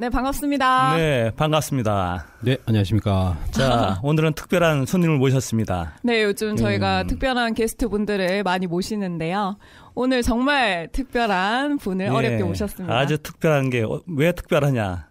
네, 반갑습니다. 네, 반갑습니다. 네, 안녕하십니까. 자, 오늘은 특별한 손님을 모셨습니다. 네, 요즘 저희가 음. 특별한 게스트 분들을 많이 모시는데요. 오늘 정말 특별한 분을 네, 어렵게 모셨습니다. 아주 특별한 게 왜 특별하냐?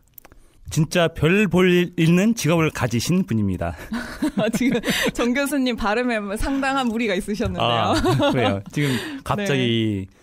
진짜 별 볼 있는 직업을 가지신 분입니다. 지금 정 교수님 발음에 상당한 무리가 있으셨는데요. 아, 그래요. 지금 갑자기 네.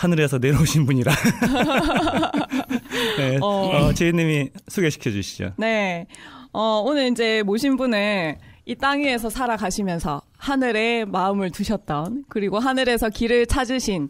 하늘에서 내려오신 분이라. 네. 어, 어 제이님이 소개시켜 주시죠. 네. 어, 오늘 이제 모신 분은 이 땅 위에서 살아가시면서 하늘에 마음을 두셨던 그리고 하늘에서 길을 찾으신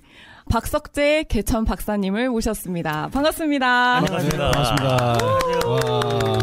박석재 개천 박사님을 모셨습니다. 반갑습니다. 반갑습니다. 반갑습니다. 와.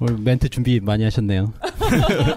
오늘 멘트 준비 많이 하셨네요.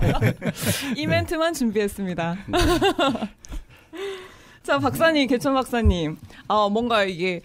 이 멘트만 준비했습니다. 자, 박사님, 개천 박사님. 아, 뭔가 이게,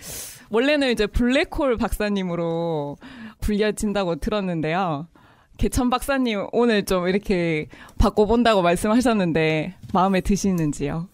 원래는 이제 블랙홀 박사님으로 불려진다고 들었는데요. 개천 박사님, 오늘 좀 이렇게 바꿔본다고 말씀하셨는데, 마음에 드시는지요?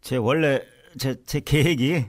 제 원래, 제, 제 계획이,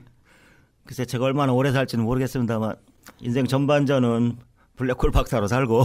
글쎄 제가 얼마나 오래 살지는 모르겠습니다만, 인생 전반전은 블랙홀 박사로 살고,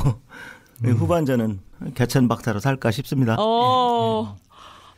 음. 후반전은 개천 박사로 살까 싶습니다. 어,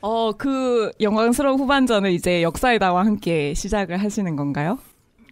어, 그 영광스러운 후반전을 이제 역사의다와 함께 시작을 하시는 건가요?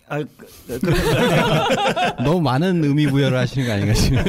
아, 그, 그, 너무 많은 의미 부여를 하시는 거 아닌가 싶어요.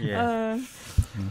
예. 아,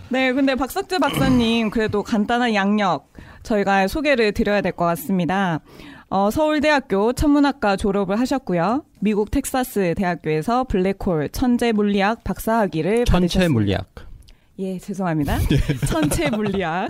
네, 근데 박석재 박사님 그래도 간단한 양력 저희가 소개를 드려야 될 것 같습니다. 어, 서울대학교 천문학과 졸업을 하셨고요. 미국 텍사스 대학교에서 블랙홀 천재 물리학 박사학위를 천체 받으셨습니다. 물리학. 예, 죄송합니다. 네. 천체 물리학으로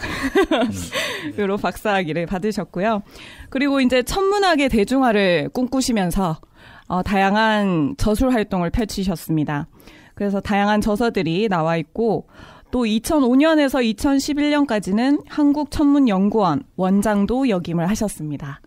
박사학위를 받으셨고요. 그리고 이제 천문학의 대중화를 꿈꾸시면서 어, 다양한 저술 활동을 펼치셨습니다. 그래서 다양한 저서들이 나와 있고 또 2005년에서 2011년까지는 한국천문연구원 원장도 역임을 하셨습니다.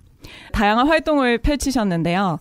다양한 활동을 펼치셨는데요.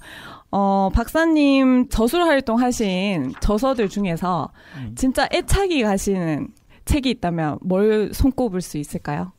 어, 박사님 저술 활동하신 저서들 중에서 음. 진짜 애착이 가시는 책이 있다면 뭘 손꼽을 수 있을까요?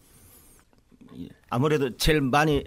아무래도 제일 많이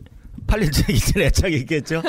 팔린 책이 제일 애착이 있겠죠.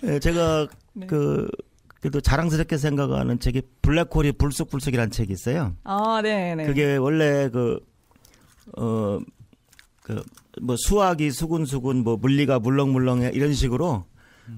네, 제가 네. 그 그래도 자랑스럽게 생각하는 책이 블랙홀이 불쑥불쑥이라는 책이 있어요. 아, 네, 네. 그게 원래 그 어 그 뭐 수학이 수군수군 뭐 물리가 물렁물렁해 이런 식으로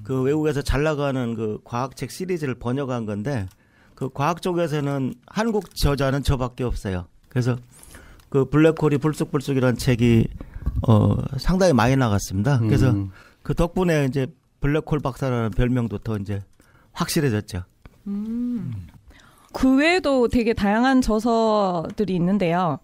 그 외국에서 잘 나가는 그 과학책 시리즈를 번역한 건데 그 과학 쪽에서는 한국 저자는 저밖에 없어요. 그래서 그 블랙홀이 불쑥불쑥이라는 책이 어 상당히 많이 나갔습니다. 그래서 음. 그 덕분에 이제 블랙홀 박사라는 별명도 더 이제 확실해졌죠. 음. 그 외에도 되게 다양한 저서들이 있는데요.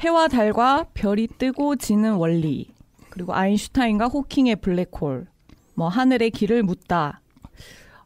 해와 달과 별이 뜨고 지는 원리, 그리고 아인슈타인과 호킹의 블랙홀, 뭐 하늘의 길을 묻다,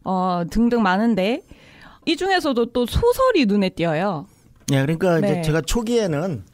어, 등등 많은데 이 중에서도 또 소설이 눈에 띄어요. 예, 그러니까 네. 이제 제가 초기에는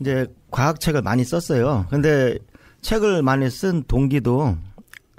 이제 과학책을 많이 썼어요. 근데 책을 많이 쓴 동기도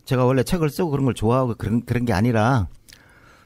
제가 원래 책을 쓰고 그런 걸 좋아하고 그런 그런 게 아니라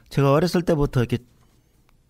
제가 어렸을 때부터 이렇게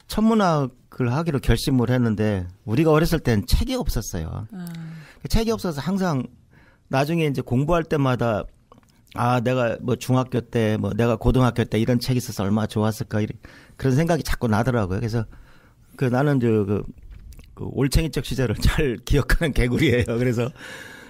천문학을 하기로 결심을 했는데 우리가 어렸을 땐 책이 없었어요. 아. 책이 없어서 항상 나중에 이제 공부할 때마다 아, 내가 뭐 중학교 때, 뭐 내가 고등학교 때 이런 책이 있어서 얼마나 좋았을까, 이런, 그런 생각이 자꾸 나더라고요. 그래서 그 나는 저, 그, 그 올챙이적 시절을 잘 기억하는 개구리예요. 그래서,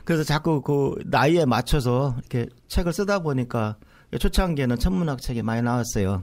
그래서 자꾸 그 나이에 맞춰서 이렇게 책을 쓰다 보니까 초창기에는 천문학 책이 많이 나왔어요.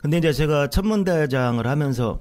근데 이제 제가 천문대장을 하면서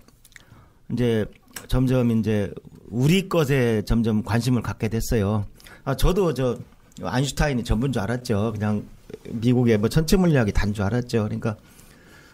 이제 점점 이제 우리 것에 점점 관심을 갖게 됐어요. 아, 저도 저 아인슈타인이 전부인 줄 알았죠. 그냥 미국의 뭐 천체 물리학이 단 줄 알았죠. 그러니까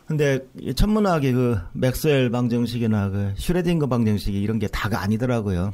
근데 천문학의 그 맥스웰 방정식이나 그 슈레딩거 방정식이 이런 게 다가 아니더라고요.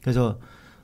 그래서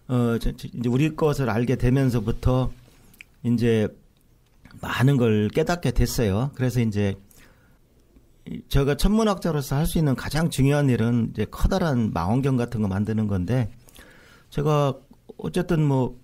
어 이제 우리 것을 알게 되면서부터 이제 많은 걸 깨닫게 됐어요. 그래서 이제 제가 천문학자로서 할 수 있는 가장 중요한 일은 이제 커다란 망원경 같은 거 만드는 건데 제가 어쨌든 뭐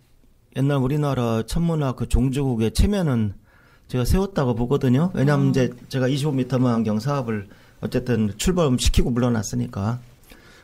옛날 우리나라 천문학 그 종주국의 체면은 제가 세웠다고 보거든요. 왜냐하면 음. 이제 제가 25m 망원경 사업을 어쨌든 출범시키고 물러났으니까.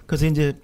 그래서 이제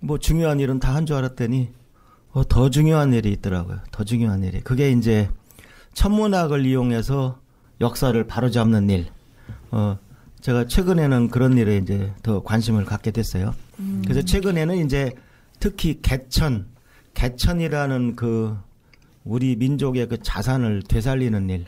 뭐 중요한 일은 다 한 줄 알았더니 어, 더 중요한 일이 있더라고요. 더 중요한 일이. 그게 이제 천문학을 이용해서 역사를 바로잡는 일. 어, 제가 최근에는 그런 일에 이제 더 관심을 갖게 됐어요. 그래서 최근에는 이제 특히 개천, 개천이라는 그 우리 민족의 그 자산을 되살리는 일,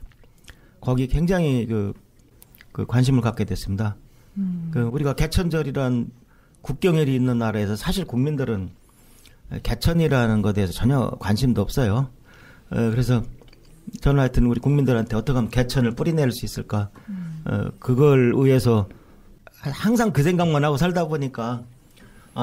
거기 굉장히 그, 그 관심을 갖게 됐습니다. 그 우리가 개천절이란 국경일이 있는 나라에서 사실 국민들은 개천이라는 것에 대해서 전혀 관심도 없어요. 어, 그래서 저는 하여튼 우리 국민들한테 어떻게 하면 개천을 뿌리낼 수 있을까. 어, 그걸 위해서 항상 그 생각만 하고 살다 보니까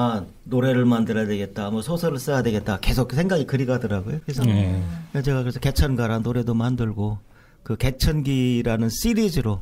아, 노래를 만들어야 되겠다. 뭐 소설을 써야 되겠다. 계속 그 생각이 그리 가더라고요. 그래서 예. 제가 그래서 개천가라 노래도 만들고 그 개천기라는 시리즈로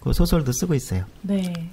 그 소설도 쓰고 있어요. 네.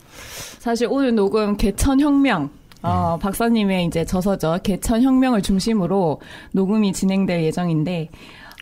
사실 오늘 녹음 개천혁명, 어, 네. 박사님의 이제 저서죠. 개천혁명을 중심으로 녹음이 진행될 예정인데,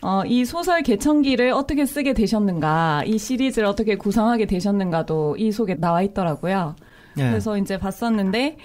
어, 이 소설 개천기를 어떻게 쓰게 되셨는가, 이 시리즈를 어떻게 구성하게 되셨는가도 이 속에 나와 있더라고요. 예. 그래서 이제 봤었는데,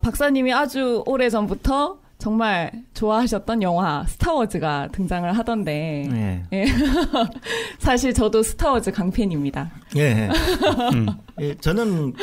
박사님이 아주 오래 전부터 정말 좋아하셨던 영화 스타워즈가 등장을 하던데, 예. 예. 사실 저도 스타워즈 강팬입니다. 예. 예, 저는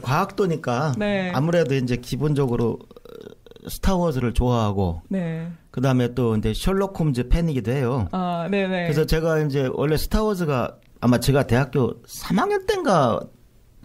과학도니까 네. 아무래도 이제 기본적으로 어, 스타워즈를 좋아하고 네. 그다음에 또 이제 셜록 홈즈 팬이기도 해요. 아, 네네. 그래서 제가 이제 원래 스타워즈가 아마 제가 대학교 3학년 때인가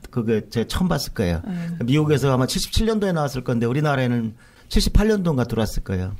그게 제가 처음 봤을 거예요. 음. 미국에서 아마 77년도에 나왔을 건데 우리나라에는 78년도인가 들어왔을 거예요.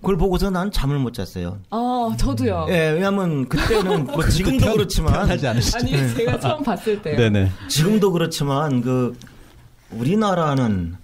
그걸 보고서 난 잠을 못 잤어요. 아, 저도요. 예, 왜냐면 그때는 뭐 지금도 그렇지만 하지 않으시죠? 아니, 제가 처음 봤을 때요. 네네. 지금도 그렇지만 그 우리나라는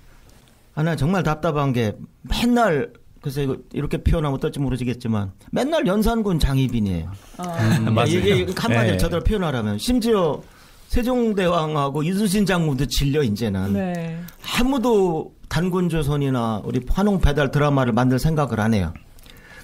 하나 정말 답답한 게 맨날 글쎄 이거 이렇게 표현하면 어떨지 모르겠지만 맨날 연산군 장희빈이에요. 아, 맞아요. 이게 한마디로 예. 저대로 표현하라면 심지어 세종대왕하고 이순신 장군도 질려 이제는 네. 아무도 단군조선이나 우리 환웅 배달 드라마를 만들 생각을 안 해요.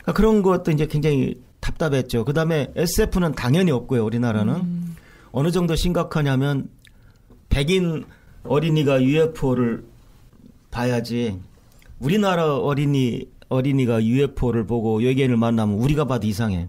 그러니까 그런 것도 이제 굉장히 답답했죠. 그 다음에 SF는 당연히 없고요. 우리나라는 어느 정도 심각하냐면 백인 어린이가 UFO를 봐야지 우리나라 어린이 어린이가 UFO를 보고 외계인을 만나면 우리가 봐도 이상해.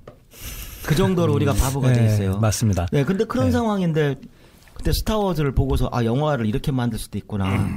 그 정도로 우리가 바보가 돼 예, 있어요. 맞습니다. 네, 근데 그런 네. 상황인데 그때 스타워즈를 보고서 아 영화를 이렇게 만들 수도 있구나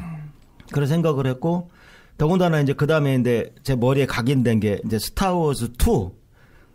그런 생각을 했고 더군다나 이제 그 다음에 이제 제 머리에 각인된 게 이제 스타워즈 2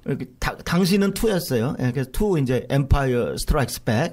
이렇게 다- 당시는 2였어요. 예, 그래서 2 이제 Empire Strikes Back.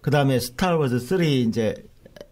그 다음에 스타워즈 3 이제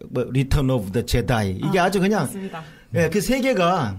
뭐 Return of the Jedi 이게 아, 주 그냥 맞습니다. 예, 그 세 개가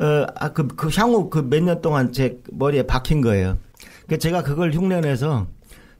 어, 아, 그, 그 향후 그 몇 년 동안 제 머리에 박힌 거예요. 그 제가 그걸 흉내내서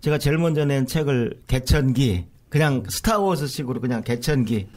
제가 제일 먼저 낸 책을 개천기 그냥 스타워즈식으로 그냥 개천기.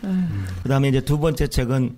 그다음에 이제 두 번째 책은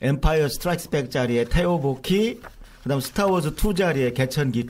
Empire Strikes Back 자리에 태호복희 그다음 스타워즈 2 자리에 개천기 2.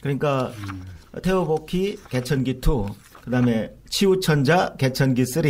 그러니까 태호복희 개천기 2. 그다음에 치우천자 개천기 3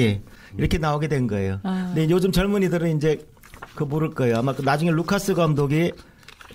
이렇게 나오게 된 거예요. 아. 근데 요즘 젊은이들은 이제 그 모를 거예요. 아마 그 나중에 루카스 감독이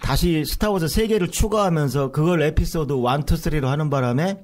다시 스타워즈 세개를 추가하면서 그걸 에피소드 1, 2, 3로 하는 바람에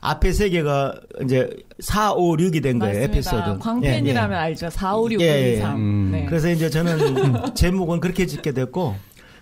앞에 세 개가 이제 4, 5, 6이 된 거예요. 에피소드. 광팬이라면 예, 예. 알죠. 4, 5, 6, 예, 1, 예. 2, 3. 음. 네. 그래서 이제 저는 제목은 그렇게 짓게 됐고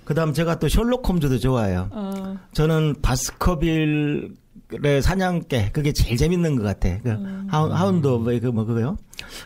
그다음 제가 또 셜록 홈즈도 좋아해요. 어, 저는 바스커빌의 사냥개 그게 제일 재밌는 것 같아. 그 음. Houn, Hound of 그 뭐 그거요.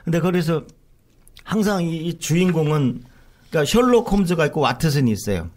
근데 그래서 항상 이, 이 주인공은 그러니까 셜록 홈즈가 있고 와트슨이 있어요.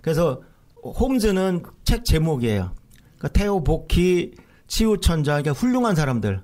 그래서 홈즈는 책 제목이에요. 그러니까 테오 보키, 치우천자, 그러니까 훌륭한 사람들.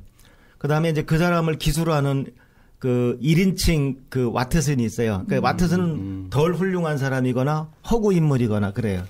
그 다음에 이제 그 사람을 기술하는 그 1인칭 그 와트슨이 있어요. 그러니까 와트슨은 덜 훌륭한 사람이거나 허구 인물이거나 그래요.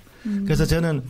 그래서 저는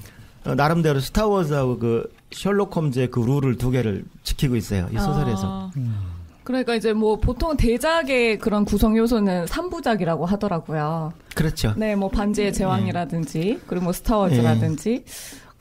어, 나름대로 스타워즈하고 그 셜록 홈즈의 그 룰을 두 개를 지키고 있어요. 이 소설에서. 아, 그러니까 이제 뭐 보통 대작의 그런 구성 요소는 3부작이라고 하더라고요. 그렇죠. 네, 뭐 음. 반지의 제왕이라든지 그리고 뭐 네. 스타워즈라든지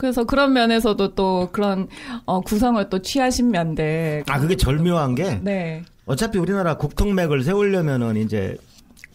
그래서 그런 면에서도 또 그런 어, 구성을 또 취하신 면들. 아, 그게 절묘한 게 네. 어차피 우리나라 국통맥을 세우려면은 이제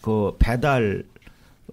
그 배달,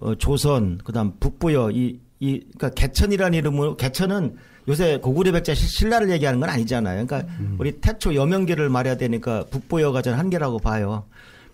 어, 조선, 그다음 북부여 이, 이, 그러니까 개천이라는 이름으로 개천은 요새 고구려 백자 시- 신라를 얘기하는 건 아니잖아요. 그러니까 우리 태초 여명계를 말해야 되니까 북부여가 전 한계라고 봐요.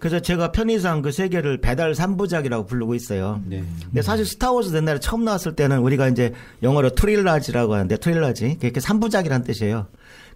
그래서 제가 편의상 그 세 개를 배달 삼부작이라고 부르고 있어요. 네. 근데 사실 스타워즈 옛날에 처음 나왔을 때는 우리가 이제 영어로 trilogy라고 하는데 trilogy 그게 삼부작이라는 뜻이에요.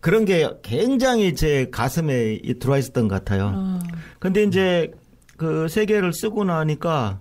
그런 게 굉장히 제 가슴에 들어와 있었던 것 같아요. 아. 근데 이제 그 세 개를 쓰고 나니까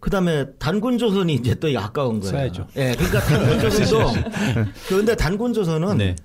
그다음에 단군 조선이 이제 또 아까운 거예요. 써야죠. 예, 그러니까 단군 조선도 그런데 단군 조선은 네.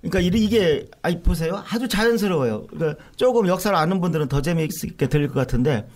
그러니까 이- 이게 아니 보세요 아주 자연스러워요. 그러니까 조금 역사를 아는 분들은 더 재미있게 들릴 것 같은데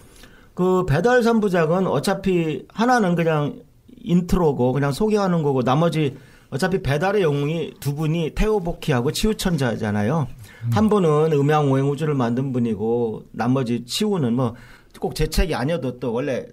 그 배달 삼부작은 어차피 하나는 그냥 인트로고 그냥 소개하는 거고 나머지 어차피 배달의 영웅이 두 분이 태호복희하고 치우천자잖아요. 한 분은 음양오행 우주를 만든 분이고 나머지 치우는 뭐 꼭 제 책이 아니어도 또 원래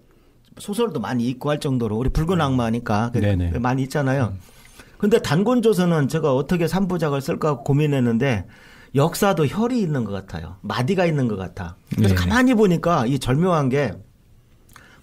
소설도 많이 읽고 할 정도로 우리 붉은 악마니까 그- 네네. 많이 있잖아요. 근데 단군조선은 제가 어떻게 삼부작을 쓸까 고민했는데 역사도 혈이 있는 것 같아요. 마디가 있는 것 같아. 그래서 네네. 가만히 보니까 이 절묘한 게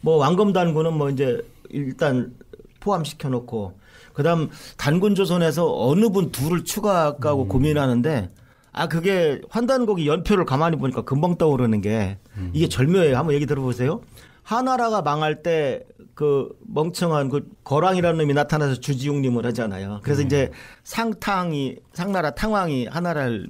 뭐 왕검 단군은 뭐 이제 일단 포함시켜 놓고 그다음 단군 조선에서 어느 분 둘을 추가할까고 음. 고민하는데 아 그게 환단곡이 연표를 가만히 보니까 금방 떠오르는 게 음. 이게 절묘해요. 한번 얘기 들어보세요. 하나라가 망할 때 그 멍청한 그 거랑이라는 놈이 나타나서 주지웅님을 하잖아요. 그래서 네. 이제 상탕이 상나라 탕왕이 하나라를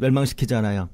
멸망시키잖아요.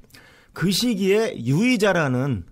그 시기에 유의자라는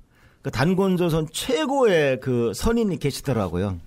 그 단곤조선 최고의 그 선인이 계시더라고요.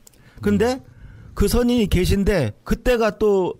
근데 그 선인이 계신데 그때가 또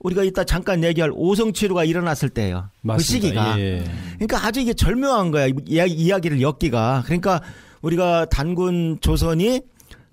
우리가 이따 잠깐 얘기할 오성치루가 일어났을 때예요. 그 맞습니다. 시기가. 예. 그러니까 아주 이게 절묘한 거야. 이야기, 이야기를 엮기가. 그러니까 우리가 단군 조선이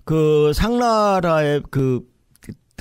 그 상나라의 그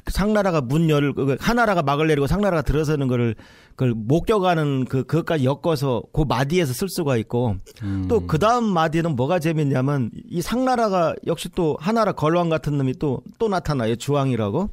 상나라가 문 열을 그 하나라가 막을 내리고 상나라가 들어서는 거를 그걸 목격하는 그 그것까지 엮어서 그 마디에서 쓸 수가 있고 음. 또그 다음 마디는 뭐가 재밌냐면 이 상나라가 역시 또 하나라 걸왕 같은 놈이 또 또 나타나요 주왕이라고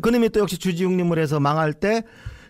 그 놈이 또 역시 주지웅님을 해서 망할 때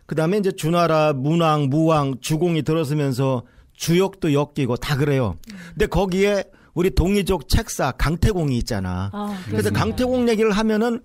그 다음에 이제 주나라 문왕 무왕 주공이 들어서면서 주역도 엮이고 다 그래요. 근데 거기에 우리 동이족 책사 강태공이 있잖아. 아, 그래서. 강태공 얘기를 하면은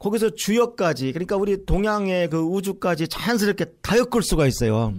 거기서 주역까지 그러니까 우리 동양의 그 우주까지 자연스럽게 다 엮을 수가 있어요.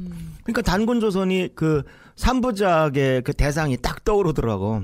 그러니까 단군 조선이 그 삼부작의 그 대상이 딱 떠오르더라고.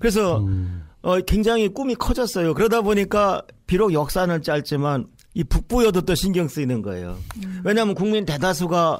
그래서 음. 어 굉장히 꿈이 커졌어요. 그러다 보니까 비록 역사는 짧지만 이 북부여도 또 신경 쓰이는 거예요. 왜냐하면 국민 대다수가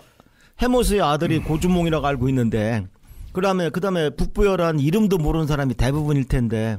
해모수의 아들이 고주몽이라고 알고 있는데 그다음에 그다음에 북부여란 이름도 모르는 사람이 대부분일 텐데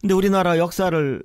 근데 우리나라 역사를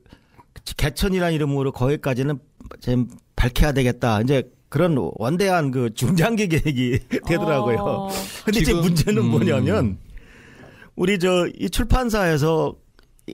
개천이라는 이름으로 거기까지는 좀 밝혀야 되겠다. 이제 그런 원대한 그 중장기 계획이 되더라고요. 어. 근데 이제 지금, 문제는 음. 뭐냐면 우리 저 이 출판사에서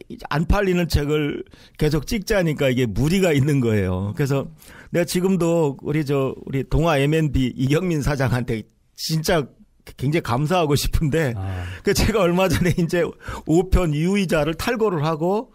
이- 안 팔리는 책을 계속 찍자니까 이게 무리가 있는 거예요. 그래서 내가 지금도 우리 저 우리 동아 M&B 이경민 사장한테 진짜 굉장히 감사하고 싶은데 아, 그 제가 얼마 전에 이제 5편 유의자를 탈고를 하고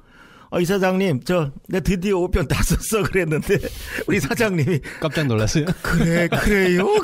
어, 이 사장님 저 내 드디어 5편 다 썼어 그랬는데 우리 사장님이 깜짝 놀랐어요. 그래 그래요.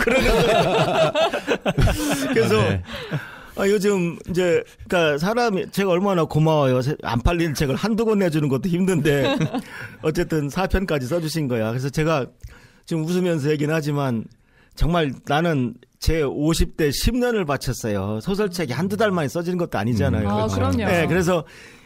그래서 네. 아, 요즘 이제 그러니까 사람이 제가 얼마나 고마워요. 세- 안 팔리는 책을 한두 권 내주는 것도 힘든데 어쨌든 4편까지 써주신 거야. 그래서 제가 지금 웃으면서 얘기는 하지만 정말 나는 제 50대 10년을 바쳤어요. 소설책이 한두 달 만에 써지는 것도 아니잖아요. 아, 그럼요. 네, 그래서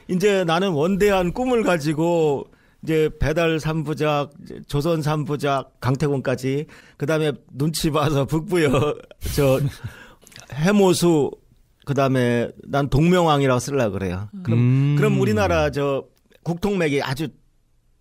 이제 나는 원대한 꿈을 가지고 이제 배달 3부작, 조선 3부작, 강태공까지 그 다음에 눈치 봐서 북부여 저 해모수 그 다음에 난 동명왕이라고 쓰려고 그래요. 그럼 음. 그럼 우리나라 저 국통맥이 아주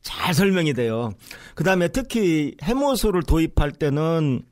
잘 설명이 돼요. 그 다음에 특히 해모수를 도입할 때는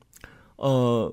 어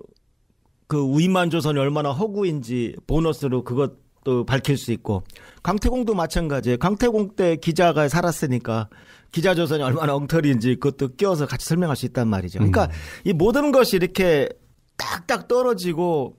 그 우이만 조선이 얼마나 허구인지 보너스로 그것도 밝힐 수 있고 강태공도 마찬가지예요. 강태공 때 기자가 살았으니까 기자 조선이 얼마나 엉터리인지 그것도 끼워서 같이 설명할 수 있단 말이죠. 그러니까 이 모든 것이 이렇게 딱딱 떨어지고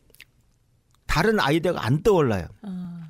다른 아이디어가 안 떠올라요. 아.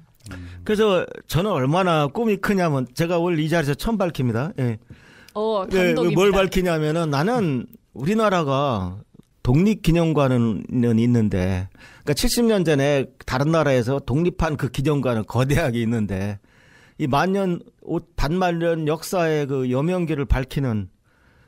그래서 저는 얼마나 꿈이 크냐면 제가 오늘 이 자리에서 처음 밝힙니다. 예. 어, 네, 감동입니다. 뭘 밝히냐면은 나는 우리나라가 독립기념관은 있는데, 그러니까 70년 전에 다른 나라에서 독립한 그 기념관은 거대하게 있는데, 이 만년, 오- 반만년 역사의 그 여명기를 밝히는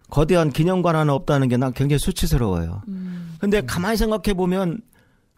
거대한 기념관 하나 없다는 게 난 굉장히 수치스러워요. 음. 근데 가만히 생각해 보면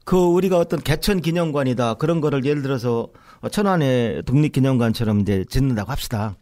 그 우리가 어떤 개천 기념관이다 그런 거를 예를 들어서 천안의 독립기념관처럼 이제 짓는다고 합시다.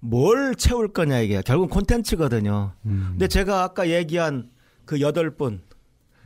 뭘 채울 거냐 이게 결국 콘텐츠거든요. 음. 근데 제가 아까 얘기한 그 여덟 분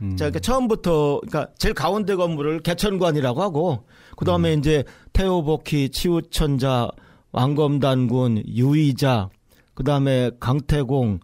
음. 자, 그러니까 처음부터 그러니까 제일 가운데 건물을 개천관이라고 하고 그 다음에 이제 태호복희, 치우천자, 왕검단군, 유의자, 그 다음에 강태공,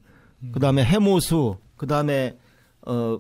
그 다음에 해모수, 그 다음에 어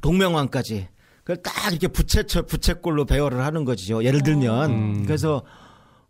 동명왕까지 그걸 딱 이렇게 부채처 부채꼴로 배열을 하는 거죠. 예를 들면 음. 그래서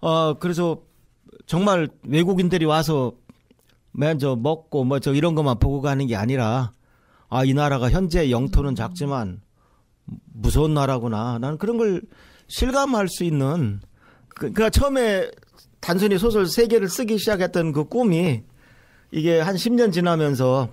어 그래서 정말 외국인들이 와서 맨저 먹고 뭐 저 이런 것만 보고 가는 게 아니라 아 이 나라가 현재 영토는 작지만 무서운 나라구나. 나는 그런 걸 실감할 수 있는 그, 그니까 처음에 단순히 소설 세 개를 쓰기 시작했던 그 꿈이 이게 한 10년 지나면서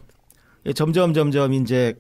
점점 점점 이제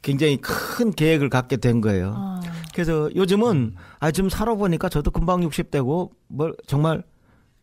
굉장히 큰 계획을 갖게 된 거예요. 아, 그래서 요즘은 아 좀 살아보니까 저도 금방 60대고 뭘 정말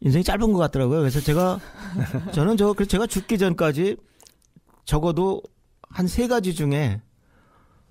인생이 짧은 것 같더라고요. 그래서 제가 저는 저 그래서 제가 죽기 전까지 적어도 한 세 가지 중에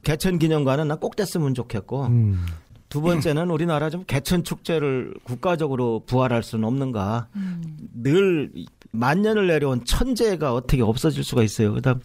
개천 기념관은 난꼭 됐으면 좋겠고 음. 두 번째는 우리나라 좀 개천 축제를 국가적으로 부활할 수는 없는가. 늘 만년을 내려온 천재가 어떻게 없어질 수가 있어요. 그다음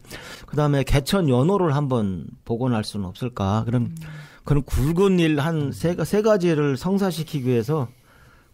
그다음에 개천 연호를 한번 복원할 수는 없을까. 그런 그런 굵은 일한세세 가지를 성사시키기 위해서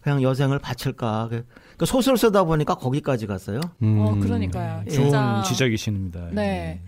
그냥 여생을 바칠까. 그 소설 쓰다 보니까 거기까지 갔어요. 음. 어, 그러니까요. 좋은 진짜. 지적이십니다. 네.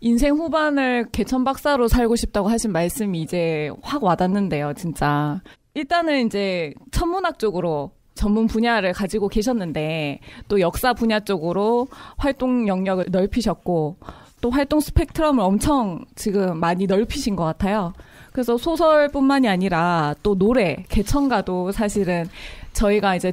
인생 후반을 개천 박사로 살고 싶다고 하신 말씀이 이제 확 와닿는데요, 진짜. 일단은 이제 천문학 쪽으로 전문 분야를 가지고 계셨는데 또 역사 분야 쪽으로 활동 영역을 넓히셨고 또 활동 스펙트럼을 엄청 지금 많이 넓히신 것 같아요. 그래서 소설뿐만이 아니라 또 노래, 개천가도 사실은 저희가 이제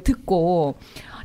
듣고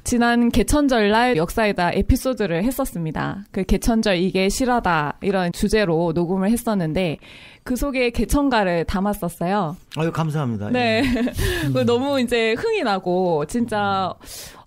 지난 개천절 날 역사에다 에피소드를 했었습니다. 그 개천절 이게 실화다 이런 주제로 녹음을 했었는데 그 속에 개천가를 담았었어요. 아유 감사합니다. 네. 예. 그 너무 이제 흥이 나고 진짜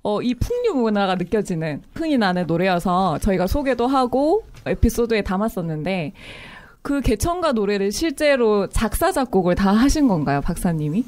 어, 이 풍류 문화가 느껴지는 흥이 나는 노래여서 저희가 소개도 하고 에피소드에 담았었는데 그 개천가 노래를 실제로 작사 작곡을 다 하신 건가요, 박사님이?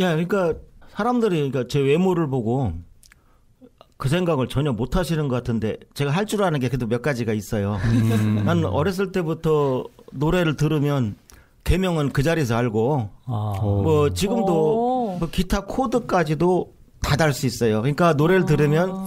예, 그러니까 사람들이 그러니까 제 외모를 보고 그 생각을 전혀 못 하시는 것 같은데 제가 할 줄 아는 게 그래도 몇 가지가 있어요. 음. 난 어렸을 때부터 노래를 들으면 개명은 그 자리에서 알고 아, 어. 뭐 지금도 오. 뭐 기타 코드까지도 다 달 수 있어요. 그러니까 노래를 들으면 아.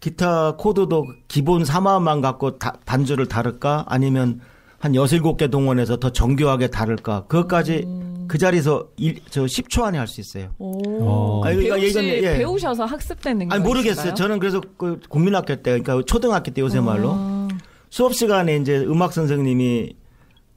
기타 코드도 기본 3화만 갖고 다- 반주를 다룰까 아니면 한 여섯 개 동원해서 더 정교하게 다룰까 그것까지 그 자리에서 일, 저 10초 안에 할 수 있어요. 오. 어. 아니, 그러니까 배우시, 이건, 예. 배우셔서 학습된 능력. 아니 모르겠어요. 저는 그래서 그 국민학교 때 그러니까 초등학교 때 요새 말로 아. 수업 시간에 이제 음악 선생님이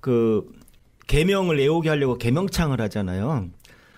그 개명을 외우게 하려고 개명창을 하잖아요.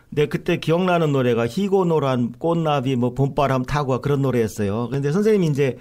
근데 그때 기억나는 노래가 희고 노란 꽃나비 뭐 봄바람 타고 그런 노래였어요. 근데 선생님이 이제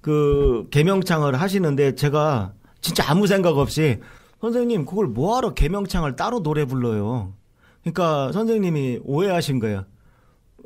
그 개명창을 하시는데 제가 진짜 아무 생각 없이 선생님 그걸 뭐하러 개명창을 따로 노래 불러요. 그러니까 선생님이 오해하신 거예요.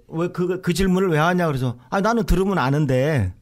왜그그 질문을 왜 하냐 그래서 아 나는 들으면 아는데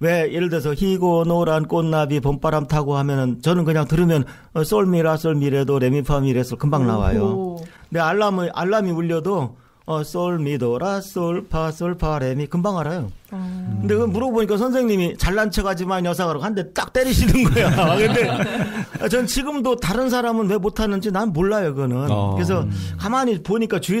왜 예를 들어서 희고 노란 꽃나비 봄바람 타고 하면은 저는 그냥 들으면 어, 솔미라 솔미레도 레미파미레솔 금방 나와요. 오. 근데 알람을 알람이 울려도 어 솔 미도라 솔 파 솔 파 레미 금방 알아요. 어. 근데 그 물어보니까 선생님이 잘난 척하지마 녀석으로 한대 딱 때리시는 거야. 근데 전 지금도 다른 사람은 왜 못하는지 난 몰라요, 그거는. 어. 그래서 가만히 보니까 주위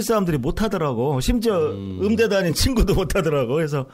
사람들이 못하더라고. 심지어 음대 다닌 친구도 못하더라고. 그래서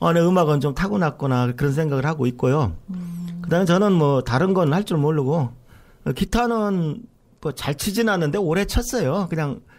어, 내 음악은 좀 타고났구나 그런 생각을 하고 있고요. 그다음에 저는 뭐 다른 건 할 줄 모르고 어, 기타는 뭐 잘 치진 않는데 오래 쳤어요. 그냥 어,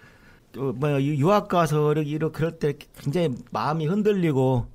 뭐 유학 가서 이렇게 이렇게 그럴 때 굉장히 마음이 흔들리고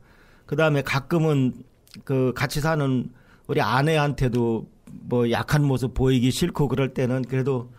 그 다음에 가끔은 그 같이 사는 우리 아내한테도 뭐 약한 모습 보이기 싫고 그럴 때는 그래도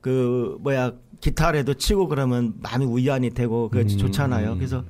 그 뭐야 기타라도 치고 그러면 마음이 우연이 되고 그 음. 좋잖아요. 그래서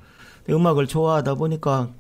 음악을 좋아하다 보니까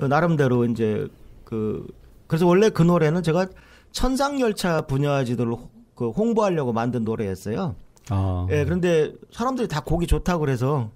어, 나름대로 이제 그 그래서 원래 그 노래는 제가 천상열차 분야 지도를 호- 그 홍보하려고 만든 노래였어요. 아. 예, 그런데 사람들이 다 곡이 좋다고 그래서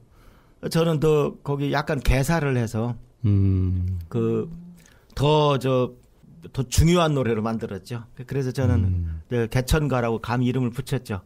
저는 더 거기 약간 개사를 해서 음. 그더 저 더 중요한 노래로 만들었죠. 그래서 저는 음. 네, 개천가라고 감 이름을 붙였죠.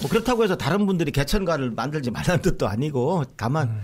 뭐 그렇다고 해서 다른 분들이 개천가를 만들지 말라는 뜻도 아니고 다만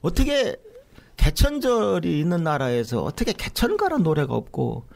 어떻게 개천절이 있는 나라에서 어떻게 개천가란 노래가 없고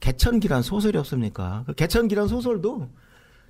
개천기란 소설이 없습니까? 그 개천기란 소설도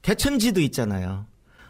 개천지도 있잖아요.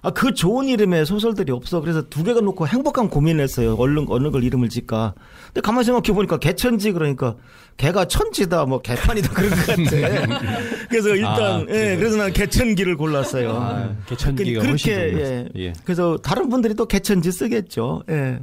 아, 그 좋은 이름의 소설들이 없어. 그래서 두 개가 놓고 행복한 고민을 했어요. 얼른 어느 걸 이름을 짓까. 근데 가만히 생각해 보니까 개천지 그러니까 개가 천지다 뭐 개판이다 그런 것 같아. 그래서 일단 아, 예, 그래서 난 개천기를 골랐어요. 아, 개천기가 그- 그렇게, 예. 예. 그래서 다른 분들이 또 개천지 쓰겠죠. 예.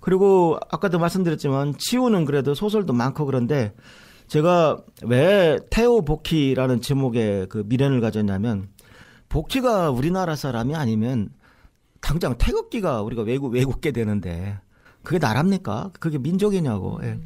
그리고 아까도 말씀드렸지만 치우는 그래도 소설도 많고 그런데 제가 왜 태오 복희라는 제목의 그 미련을 가졌냐면 복희가 우리나라 사람이 아니면 당장 태극기가 우리가 외국 외국게 되는데 그게 나랍니까? 그게 민족이냐고. 예.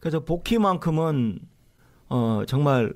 그래서 복희만큼은 어 정말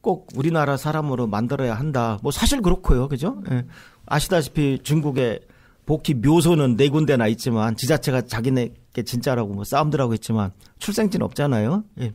꼭 우리나라 사람으로 만들어야 한다. 뭐 사실 그렇고요. 그죠? 예. 아시다시피 중국의 복희 묘소는 네 군데나 있지만 지자체가 자기네 게 진짜라고 뭐 싸움들하고 있지만 출생지는 없잖아요. 예.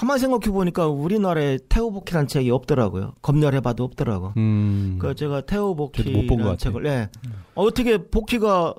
가만히 생각해 보니까 우리나라에 태호복희라는 책이 없더라고요. 검열해봐도 없더라고. 음. 그 제가 태호 저도 못본것 복희라는 같아요. 책을 예. 어, 어떻게 복희가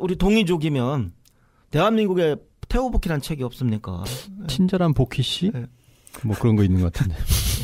우리 동이족이면 대한민국에 태호 복희라는 책이 없습니까? 친절한 복희 씨? 네. 뭐 그런 거 있는 것 같은데.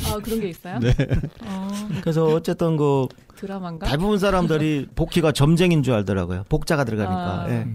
아 그런 게 있어요? 네. 어, 그래서 어쨌든 그 드라마인가? 대부분 사람들이 복희가 점쟁인 줄 알더라고요. 복자가 들어가니까. 아. 예.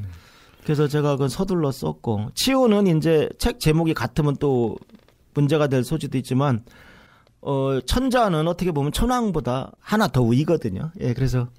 그래서 제가 그건 서둘러 썼고 치우는 이제 책 제목이 같으면 또 문제가 될 소지도 있지만 어 천자는 어떻게 보면 천왕보다 하나 더 위거든요. 예, 그래서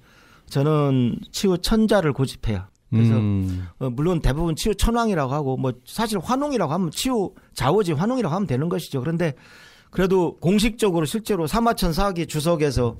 저는 치우 천자를 고집해요. 그래서 음. 어, 물론 대부분 치우 천왕이라고 하고 뭐 사실 환웅이라고 하면 치우 자오지 환웅이라고 하면 되는 것이죠. 그런데 그래도 공식적으로 실제로 사마천 사기 주석에서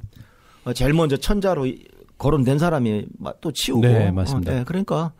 어, 제일 먼저 천자로 이- 거론된 사람이 마- 또 치우고 네, 맞습니다. 어, 네, 그러니까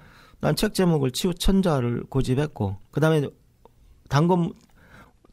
난 책 제목을 치우 천자를 고집했고 그다음에 단검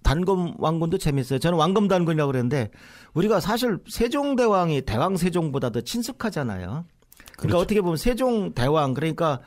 단검 왕군도 재밌어요. 저는 왕검 단군이라고 그랬는데 우리가 사실 세종 대왕이 대왕 세종보다 더 친숙하잖아요. 그러니까 그렇죠. 어떻게 보면 세종 대왕 그러니까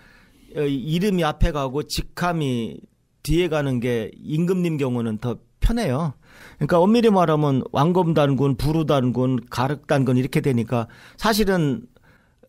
어, 이름이 앞에 가고 직함이 뒤에 가는 게 임금님 경우는 더 편해요. 그러니까 엄밀히 말하면 왕검단군, 부루단군, 가륵단군 이렇게 되니까 사실은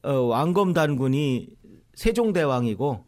어, 왕검단군이 세종대왕이고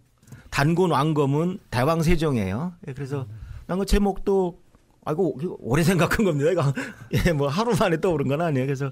단군 왕검은 대왕 세종이에요. 예, 그래서 난그 제목도 아이고 오래 생각한 겁니다. 이거 예, 뭐 하루 만에 떠오른 건 아니에요. 그래서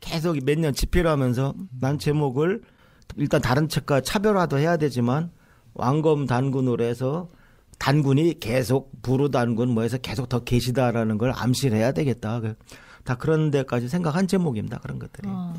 계속 몇 년 집필을 하면서 난 제목을 일단 다른 책과 차별화도 해야 되지만 왕검 단군으로 해서 단군이 계속 부루 단군 뭐 해서 계속 더 계시다라는 걸 암시를 해야 되겠다. 그- 다 그런 데까지 생각한 제목입니다. 그런 것들이. 아.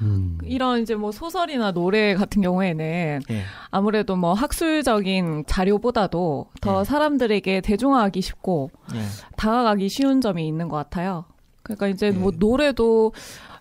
음. 이런 이제 뭐 소설이나 노래 같은 경우에는 예. 아무래도 뭐 학술적인 자료보다도 더 네. 사람들에게 대중화하기 쉽고 예. 다가가기 쉬운 점이 있는 것 같아요. 그러니까 이제 네. 뭐 노래도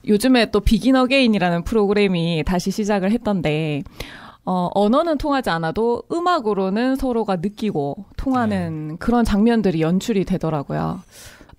요즘에 또 비긴 어게인이라는 프로그램이 다시 시작을 했던데 어, 언어는 통하지 않아도 음악으로는 서로가 느끼고 통하는 네. 그런 장면들이 연출이 되더라고요.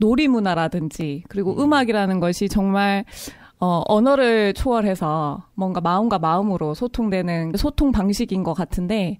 놀이 문화라든지 그리고 음악이라는 것이 정말 어, 언어를 초월해서 뭔가 마음과 마음으로 소통되는 소통 방식인 것 같은데,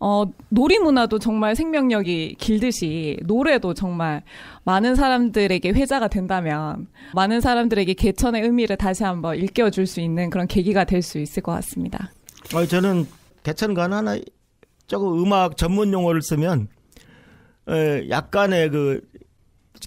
어, 놀이 문화도 정말 생명력이 길듯이 노래도 정말 많은 사람들에게 회자가 된다면 많은 사람들에게 개천의 의미를 다시 한번 일깨워줄 수 있는 그런 계기가 될 수 있을 것 같습니다. 아, 저는 개천간 하나 조금 음악 전문 용어를 쓰면 에, 약간의 그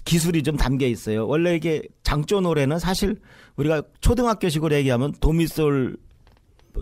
기술이 좀 담겨 있어요. 원래 이게 장조 노래는 사실 우리가 초등학교식으로 얘기하면 도미솔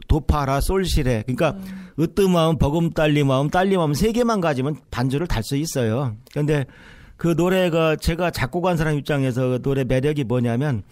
도파라 솔시레 그러니까 으뜸 마음 버금 딸리 마음 딸리 마음 세 개만 가지면 반주를 달 수 있어요. 그런데 그 노래가 제가 작곡한 사람 입장에서 그 노래 매력이 뭐냐면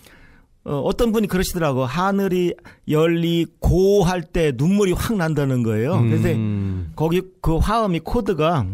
어, 어떤 분이 그러시더라고 하늘이 열리 고 할 때 눈물이 확 난다는 거예요. 그래서 음. 거기 그 화음이 코드가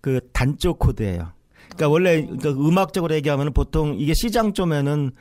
그 단조 코드예요. 그러니까 원래 그러니까 음악적으로 얘기하면 보통 이게 C장조면은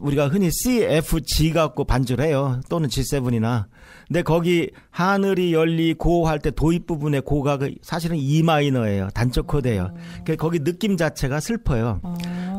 우리가 흔히 C, F, G 갖고 반주를 해요. 또는 G7이나. 근데 거기 하늘이 열리고 할 때 도입 부분의 고가 그 사실은 E 마이너예요. 단조 코드예요. 그러니까 거기 느낌 자체가 슬퍼요.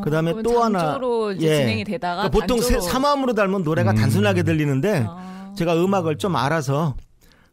그다음에 그러면 또 하나 예. 진행이 되다가 그러니까 보통 세, 삼음으로 닮은 노래가 음. 단순하게 들리는데 아. 제가 음악을 좀 알아서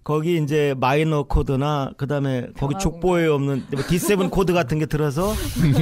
거기 이제 마이너 코드나 그다음에 거기. 족보에 없는 뭐 D7 코드 같은 게 들어서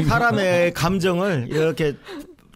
사람의 감정을 이렇게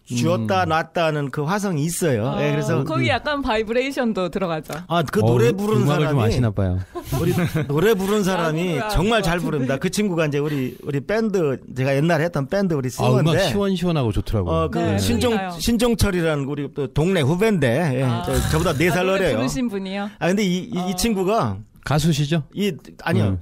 쥐었다 놨다는 그 화성이 있어요. 예, 그래서 아, 거기 약간 바이브레이션도 들어가죠. 아, 그 노래 부르는 음악을 좀 사람이 아시나 봐요. 우리 노래 부르는 사람이 정말 잘것 부릅니다. 그 친구가 이제 우리 우리 밴드 제가 옛날에 했던 밴드 우리 아, 음악 싱어인데 시원시원하고 좋더라고요. 어, 그 네, 신종. 신종철이라는 우리 또 동네 후배인데 예, 아. 저, 저보다 네살 아, 노래 어려요. 부르신 분이요. 아 근데 이, 이, 이 아. 친구가 가수시죠? 이 아니요. 음.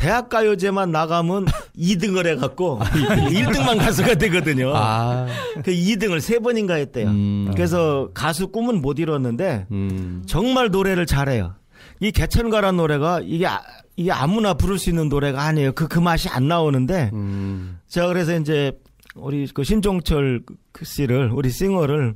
대학 가요제만 나가면 2등을 해갖고 1등만 가수가 되거든요. 아, 그 2등을 세 번인가 했대요. 음. 그래서 가수 꿈은 못 이뤘는데 음. 정말 노래를 잘해요. 이 개천가란 노래가 이게 아, 이게 아무나 부를 수 있는 노래가 아니에요. 그그 맛이 안 나오는데 음. 제가 그래서 이제 우리 그 신종철 그 씨를 우리 싱어를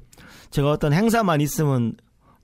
제가 어떤 행사만 있으면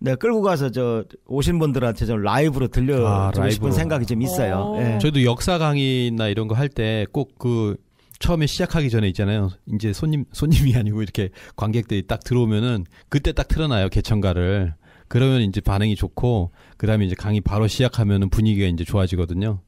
내가 끌고 가서 저 오신 분들한테 좀 라이브로 들려주고 아, 싶은 라이브로. 생각이 좀 있어요. 오. 예. 저희도 역사 강의나 이런 거 할 때 꼭 그 처음에 시작하기 전에 있잖아요. 이제 손님 손님이 아니고 이렇게 관객들이 딱 들어오면은 그때 딱 틀어놔요 개천가를. 그러면 이제 반응이 좋고 그다음에 이제 강의 바로 시작하면은 분위기가 이제 좋아지거든요.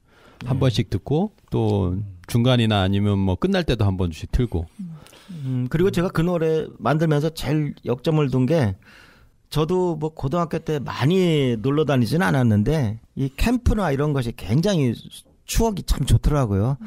한 번씩 듣고 또 중간이나 아니면 뭐 끝날 때도 한 번씩 틀고. 음, 그리고 제가 그 노래 만들면서 제일 역점을 둔 게 저도 뭐 고등학교 때 많이 놀러 다니지는 않았는데 이 캠프나 이런 것이 굉장히 추억이 참 좋더라고요.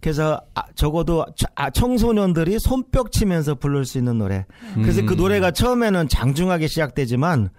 그래서 아, 적어도 저- 아, 청소년들이 손뼉 치면서 부를 수 있는 노래. 그래서 그 음. 노래가 처음에는 장중하게 시작되지만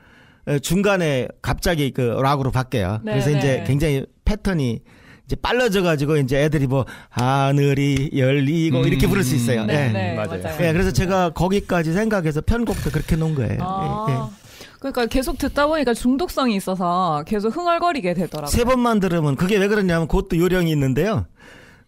에, 중간에 갑자기 그 락으로 바뀌어요. 네, 그래서 네. 이제 굉장히 패턴이 이제 빨라져 가지고 이제 애들이 뭐 하늘이 열리고 이렇게 부를 수 있어요. 네, 예. 네, 맞아요. 맞아요. 예, 그래서 제가 거기까지 생각해서 편곡도 그렇게 놓은 거예요. 아, 예, 그러니까 계속 듣다 보니까 중독성이 있어서 계속 흥얼거리게 예. 되더라고요. 세 번만 들으면 그게 왜 그러냐면 그것도 요령이 있는데요.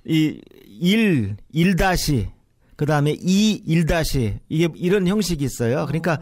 이 1, 1 다시, 그 다음에 2, 1 다시 이게 이런 형식이 있어요. 그러니까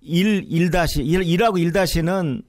1, 1 다시, 1, 1하고 1 다시는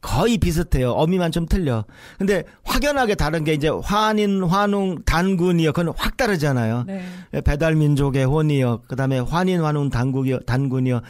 거의 비슷해요. 어미만 좀 틀려. 근데 확연하게 다른 게 이제 환인, 환웅, 단군이요. 그건 확 다르잖아요. 네. 예, 배달민족의 혼이요. 그 다음에 환인 환운 단국이요, 단군이요.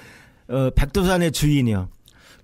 어, 백두산의 주인이요.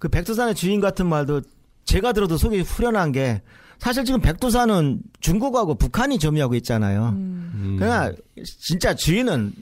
그 백두산의 주인 같은 말도 제가 들어도 속이 후련한 게 사실 지금 백두산은 중국하고 북한이 점유하고 있잖아요. 음. 그러나 진짜 주인은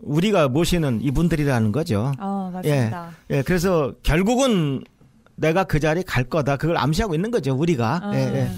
우리가 모시는 이분들이라는 거죠. 아, 맞습니다. 예, 그래서 결국은 내가 그 자리 갈 거다. 그걸 암시하고 있는 거죠, 우리가. 아, 예, 예.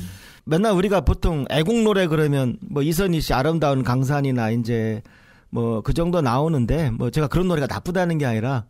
맨날 우리가 보통 애국 노래 그러면 뭐 이선희 씨 아름다운 강산이나 이제 뭐 그 정도 나오는데 뭐 제가 그런 노래가 나쁘다는 게 아니라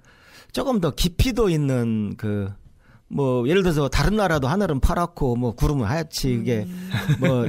조금 더 깊이도 있는 그 뭐 예를 들어서 다른 나라도 하늘은 파랗고 뭐 구름은 하얗지 이게 뭐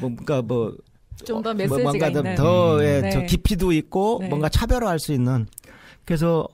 뭔가 뭐 좀더뭐 메시지가 뭔가 있는. 더 예, 네. 저 깊이도 있고 네. 뭔가 차별화할 수 있는 그래서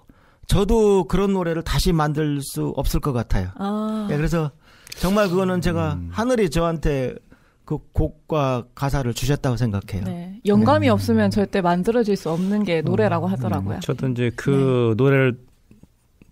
저도 그런 노래를 다시 만들 수 없을 것 같아요. 아, 예, 그래서 정말 그거는 제가 음. 하늘이 저한테 그 곡과 가사를 주셨다고 생각해요. 네. 영감이 없으면 절대 만들어질 수 없는 게 노래라고 하더라고요. 저도 이제 그 노래를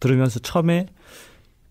들으면서 처음에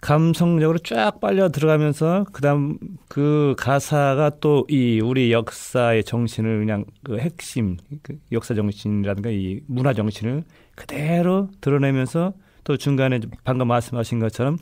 감성적으로 쫙 빨려 들어가면서 그다음 그 가사가 또 이 우리 역사의 정신을 그냥 그 핵심 그 역사 정신이라든가 이 문화 정신을 그대로 드러내면서 또 중간에 방금 말씀하신 것처럼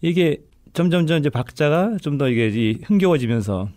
이게 점점점 이제 박자가 좀 더 이게 이 흥겨워지면서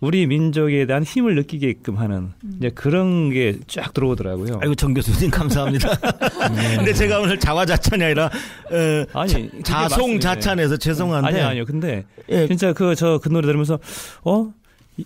우리 민족에 대한 힘을 느끼게끔 하는 이제 그런 게 쫙 들어오더라고요. 아이고 정 교수님 감사합니다. 근데 제가 오늘 자화자찬이 아니라 어, 아니 그게 자송자찬해서 죄송한데 아니요 아니요 근데 예, 진짜 그 저그 노래 들으면서 어 이-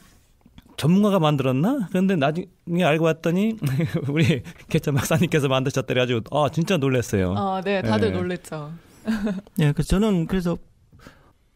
전문가가 만들었나? 근데 나중에 알고 봤더니 우리 개천 박사님께서 만드셨다래 가지고 아 진짜 놀랐어요. 아, 네, 다들 네. 놀랬죠. 예, 그래서 저는 그래서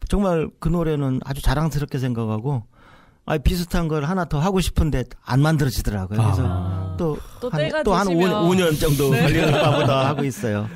정말 그 노래는 아주 자랑스럽게 생각하고 아 비슷한 걸 하나 더 하고 싶은데 안 만들어지더라고요. 그래서 아. 또 때가 또한또한 되시면 5년 정도 네. 걸릴까 보다 하고 있어요.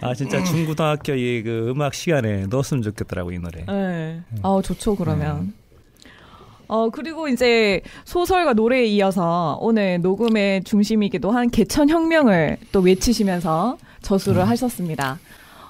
아 진짜 중고등학교 이그 음악 시간에 넣었으면 좋겠더라고 이 노래. 네. 아, 좋죠, 그러면. 어, 그리고 이제 소설과 노래에 이어서 오늘 녹음의 중심이기도 한 개천혁명을 또 외치시면서 저수를 하셨습니다.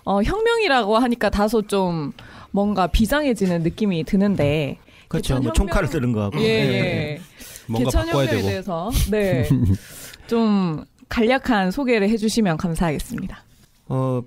어, 혁명이라고 하니까 다소 좀 뭔가 비장해지는 느낌이 드는데. 그렇죠. 뭐 총칼을 들은 거 하고. 예, 예. 뭔가 바꿔야 개천혁명에 되고. 대해서, 네. 좀 간략한 소개를 해 주시면 감사하겠습니다. 어,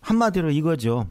한마디로 이거죠.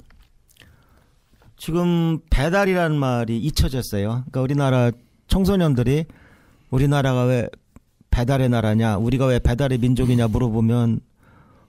지금 배달이라는 말이 잊혀졌어요. 그러니까 우리나라 청소년들이 우리나라가 왜 배달의 나라냐, 우리가 왜 배달의 민족이냐 물어보면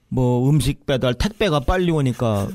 뭐 음식 배달 택배가 빨리 오니까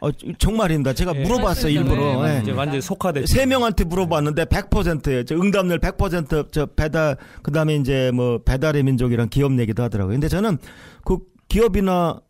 어, 정말입니다. 제가 예. 물어봤어요 맞습니다. 일부러. 네, 예. 이제 완전히 속화돼. 세 명한테 물어봤는데 100%예요. 저 응답률 100%저 배달 그 다음에 이제 뭐 배달의 민족이랑 기업 얘기도 하더라고요. 근데 저는 그 기업이나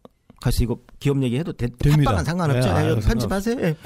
가서 이거 기업 얘기 해도 되, 됩니다. 상관없죠. 네, 예, 아, 편집하세요. 예.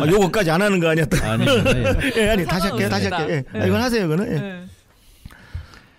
아, 요거까지 안 하는 거 아니었다. 아니, 네. 예, 아니 다시 할게요. 다시. 할게요. 예. 아, 네. 이건 하세요. 이거는. 예. 네.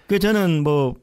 그 저는 뭐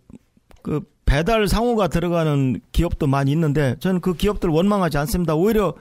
그 배달 상호가 들어가는 기업도 많이 있는데 저는 그 기업들 원망하지 않습니다. 오히려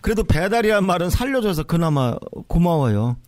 그래도 배달이란 말은 살려줘서 그나마 고마워요.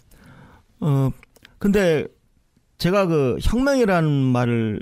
어 근데 제가 그 혁명이라는 말을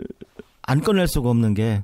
안 꺼낼 수가 없는 게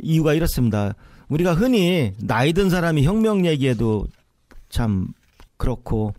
이유가 이렇습니다. 우리가 흔히 나이 든 사람이 혁명 얘기해도 참 그렇고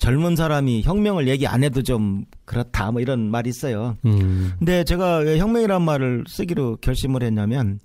젊은 사람이 혁명을 얘기 안 해도 좀 그렇다 뭐 이런 말이 있어요. 음. 근데 제가 왜 혁명이란 말을 쓰기로 결심을 했냐면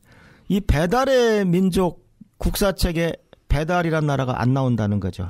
이 배달의 민족 국사책에 배달이란 나라가 안 나온다는 거죠.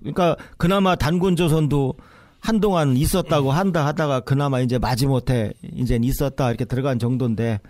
그러니까 그나마 단군 조선도 한동안 있었다고 한다 하다가 그나마 이제 마지못해 이제 있었다 이렇게 들어간 정도인데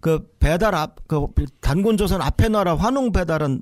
그 배달 앞 그 단군 조선 앞에 나라 환웅 배달은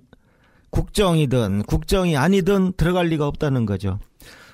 국정이든 국정이 아니든 들어갈 리가 없다는 거죠.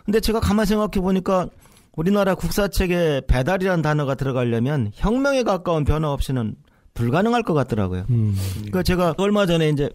근데 제가 가만 생각해 보니까 우리나라 국사책에 배달이라는 단어가 들어가려면 혁명에 가까운 변화 없이는 불가능할 것 같더라고요. 음. 그러니까 제가 얼마 전에 이제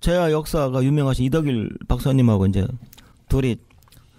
제야 역사가 유명하신 이덕일 박사님하고 이제 둘이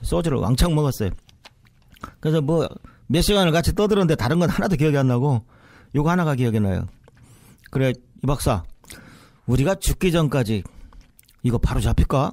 소주를 왕창 먹었어요. 그래서 뭐 몇 시간을 같이 떠들었는데 다른 건 하나도 기억이 안 나고 요거 하나가 기억이 나요. 그래 이 박사 우리가 죽기 전까지 이거 바로 잡힐까?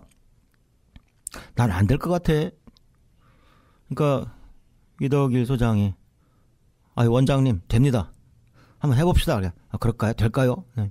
난 안 될 것 같아. 그러니까 이덕일 소장이 아 원장님 됩니다. 한번 해봅시다. 그래. 아 그럴까요? 될까요? 네.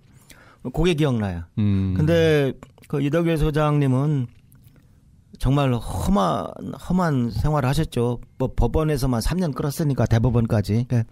그게 기억나요. 음. 근데 그 이덕일 소장님은 정말 험한 험한 생활을 하셨죠. 뭐 법원에서만 3년 끌었으니까 대법원까지. 그,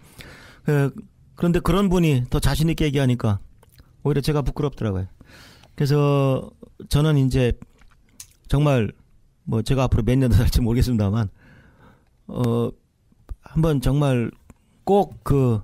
그, 그런데 그런 분이 더 자신 있게 얘기하니까 오히려 제가 부끄럽더라고요. 그래서 저는 이제 정말 뭐 제가 앞으로 몇년더 살지 모르겠습니다만 어 한번 정말 꼭 그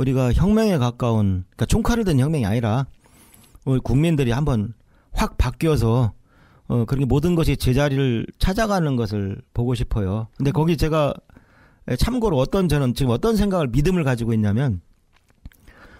우리가 혁명에 가까운 그러니까 총칼을 든 혁명이 아니라 우리 국민들이 한번 확 바뀌어서 어 그렇게 모든 것이 제자리를 찾아가는 것을 보고 싶어요. 근데 거기 제가 참고로 어떤 저는 지금 어떤 생각을 믿음을 가지고 있냐면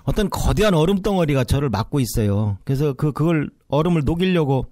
어떤 거대한 얼음 덩어리가 저를 막고 있어요. 그래서 그 그걸 얼음을 녹이려고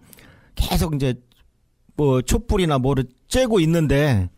계속 이제 뭐 촛불이나 뭐를 쬐고 있는데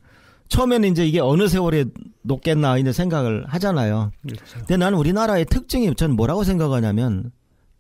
처음에는 이제 이게 어느 세월에 녹겠나 이런 생각을 하잖아요. 그렇죠. 근데 나는 우리나라의 특징이 전 뭐라고 생각하냐면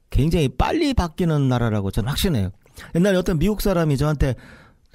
굉장히 빨리 바뀌는 나라라고 저는 확신해요. 옛날에 어떤 미국 사람이 저한테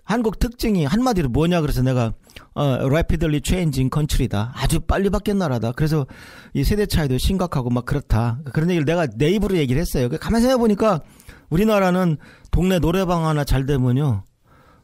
한국 특징이 한마디로 뭐냐 그래서 내가 어, rapidly changing country다. 아주 빨리 바뀐 나라다. 그래서 이 세대 차이도 심각하고 막 그렇다. 그런 얘기를 내가 내 입으로 얘기를 했어요. 가만히 생각해 보니까 우리나라는 동네 노래방 하나 잘 되면요.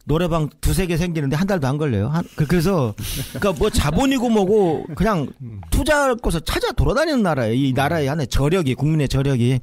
노래방 두세 개 생기는데 한 달도 안 걸려요. 한, 그- 그래서, 그니까 뭐 자본이고 뭐고 그냥 투자할 곳을 찾아 돌아다니는 나라예요. 이 나라의 하나의 저력이, 국민의 저력이.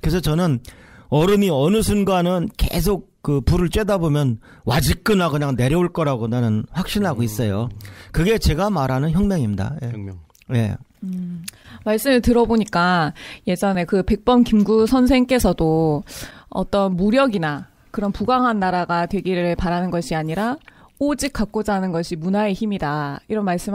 그래서 저는 얼음이 어느 순간은 계속 그 불을 쬐다 보면 와지끈하 그냥 내려올 거라고 나는 확신하고 있어요. 그게 제가 말하는 혁명입니다. 예. 혁명. 예. 음, 말씀을 들어보니까 예전에 그 백범 김구 선생께서도 어떤 무력이나 그런 부강한 나라가 되기를 바라는 것이 아니라 오직 갖고자 하는 것이 문화의 힘이다. 이런 말씀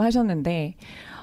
하셨는데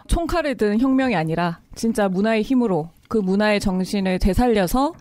총칼을 든 혁명이 아니라 진짜 문화의 힘으로 그 문화의 정신을 되살려서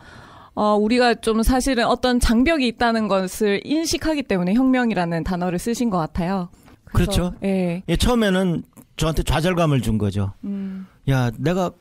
어, 우리가 좀 사실은 어떤 장벽이 있다는 것을 인식하기 때문에 혁명이라는 단어를 쓰신 것 같아요. 그래서, 그렇죠. 예. 예, 처음에는 저한테 좌절감을 준 거죠. 음, 야, 내가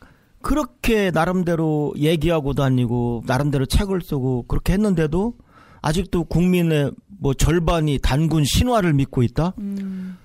그렇게 나름대로 얘기하고 다니고 나름대로 책을 쓰고 그렇게 했는데도 아직도 국민의 뭐 절반이 단군 신화를 믿고 있다? 음,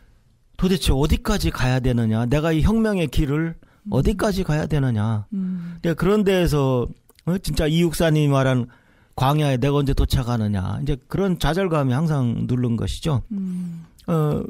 도대체 어디까지 가야 되느냐? 내가 이 혁명의 길을 어디까지 가야 되느냐? 음. 근데 그런 데에서 어? 진짜 이육사님이 말한 광야에 내가 언제 도착하느냐? 이제 그런 좌절감이 항상 누른 것이죠. 음. 어,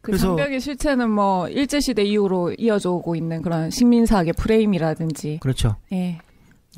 그 장벽의 실체는 뭐 일제 시대 이후로 이어져 오고 있는 그런 식민사학의 프레임이라든지 그렇죠. 예.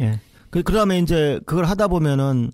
예. 그, 그 다음에 이제 그걸 하다 보면은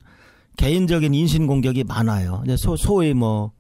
개인적인 인신 공격이 많아요. 이제 소, 소위 뭐,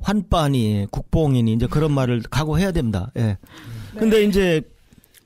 환빠니, 국뽕이니, 이제 그런 말을 각오해야 됩니다. 예. 근데 이제,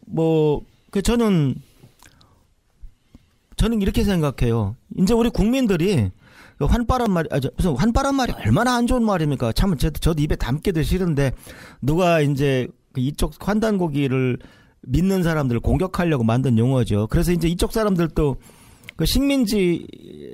뭐, 그 저는, 저는 이렇게 생각해요. 이제 우리 국민들이 그 환빠란 말이, 아, 저, 무슨 환빠란 말이 얼마나 안 좋은 말입니까? 참, 저도, 저도 입에 담기도 싫은데, 누가 이제 그 이쪽 환단고기를 믿는 사람들을 공격하려고 만든 용어죠. 그래서 이제 이쪽 사람들도 그 식민지,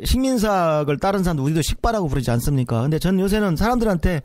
식민사학을 따른 사람들 우리도 식바라고 부르지 않습니까? 근데 저는 요새는 사람들한테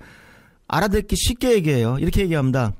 알아듣기 쉽게 얘기해요. 이렇게 얘기합니다.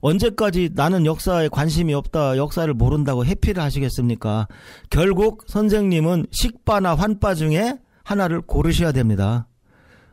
언제까지 나는 역사에 관심이 없다, 역사를 모른다고 해피를 하시겠습니까? 결국 선생님은 식바나 환바 중에 하나를 고르셔야 됩니다.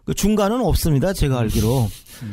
그 중간은 없습니다. 제가 알기로.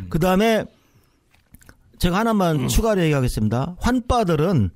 그 다음에 제가 하나만 추가로 얘기하겠습니다. 환바들은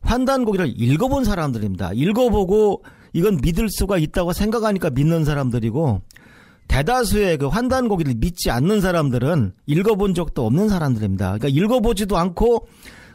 환단고기를 읽어본 사람들입니다. 읽어보고 이건 믿을 수가 있다고 생각하니까 믿는 사람들이고 대다수의 그 환단 고기를 믿지 않는 사람들은 읽어본 적도 없는 사람들입니다. 그러니까 읽어보지도 않고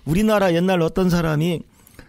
우리나라 옛날 어떤 사람이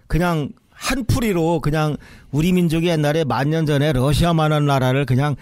그냥 한풀이로 그냥 우리 민족이 옛날에 만년 전에 러시아만한 나라를 그냥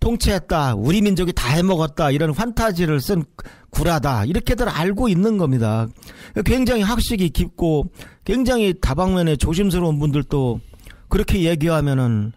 통치했다. 우리 민족이 다 해먹었다. 이런 판타지를 쓴 구라다. 이렇게들 알고 있는 겁니다. 굉장히 학식이 깊고 굉장히 다방면에 조심스러운 분들도 그렇게 얘기하면은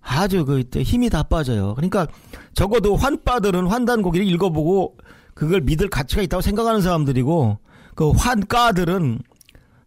아주 그 힘이 다 빠져요. 그러니까 적어도 환빠들은 환단고기를 읽어보고 그걸 믿을 가치가 있다고 생각하는 사람들이고 그 환가들은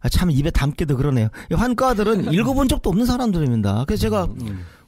아, 참 입에 담기도 그러네요. 환가들은 읽어본 적도 없는 사람들입니다. 그래서 제가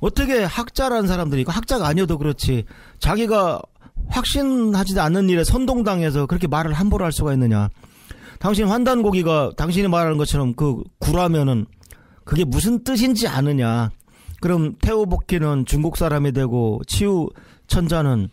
어떻게 학자라는 사람들이 고 학자가 아니어도 그렇지 자기가 확신하지도 않는 일에 선동당해서 그렇게 말을 함부로 할 수가 있느냐. 당신 환단고기가 당신이 말하는 것처럼 그 구라면은 그게 무슨 뜻인지 아느냐. 그럼 태우복기는 중국 사람이 되고 치유 천자는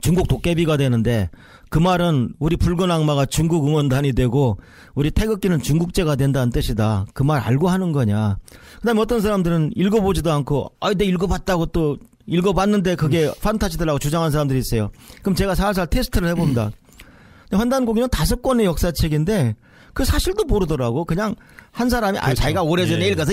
중국 도깨비가 되는데 그 말은 우리 붉은 악마가 중국 응원단이 되고 우리 태극기는 중국제가 된다는 뜻이다. 그 말 알고 하는 거냐. 그다음에 어떤 사람들은 읽어보지도 않고 아, 내 읽어봤다고 또 읽어봤는데 그게 음. 판타지들라고 주장하는 사람들이 있어요. 그럼 제가 살살 테스트를 해봅니다. 환단고기는 다섯 권의 역사책인데 그 사실도 모르더라고. 그냥 한 사람이 아, 그렇죠. 아 자기가 오래전에 예. 읽어서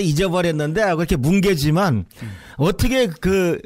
잊어버렸는데 하고 이렇게 뭉개지만 음. 어떻게 그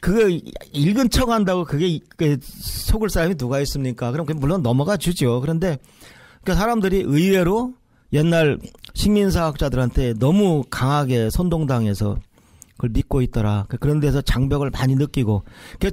그거 읽은 척 한다고 그게 그 속을 사람이 누가 있습니까? 그럼 물론 넘어가 주죠. 그런데 그 사람들이 의외로 옛날 식민사학자들한테 너무 강하게 선동당해서 그걸 믿고 있더라. 그런 데서 장벽을 많이 느끼고.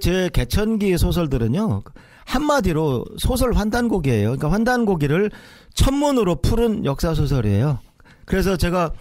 제 개천기 소설들은요. 한마디로 소설 환단고기예요. 그러니까 환단고기를 천문으로 푸른 역사 소설이에요. 그래서 제가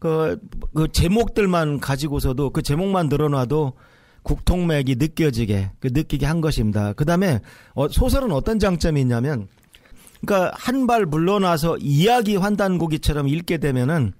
그, 그 제목들만 가지고서도 그 제목만 늘어놔도 국통맥이 느껴지게 그 느끼게 한 것입니다. 그다음에 어, 소설은 어떤 장점이 있냐면 그러니까 한 발 물러나서 이야기 환단고기처럼 읽게 되면은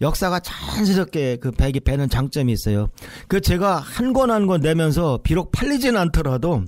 역사가 자연스럽게 그 백이 배는 장점이 있어요. 그 제가 한 권 한 권 내면서 비록 팔리진 않더라도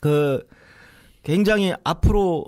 그 굉장히 앞으로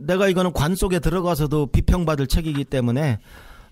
내가 이거는 관 속에 들어가서도 비평받을 책이기 때문에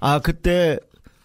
아 그때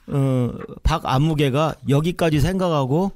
어 박 아무개가 여기까지 생각하고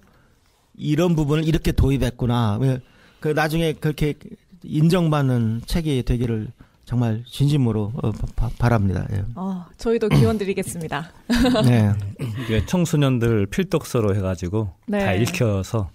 이런 부분을 이렇게 도입했구나. 그 나중에 그렇게 인정받는 책이 되기를 정말 진심으로 어, 바, 랍니다 예. 어, 저희도 기원 드리겠습니다. 네. 청소년들 필독서로 해가지고 네. 다 읽혀서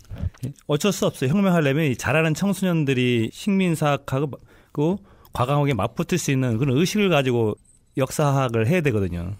어쩔 수 없어요. 혁명하려면 잘하는 청소년들이 식민사학하고 과감하게 맞붙을 수 있는 그런 의식을 가지고 역사학을 해야 되거든요.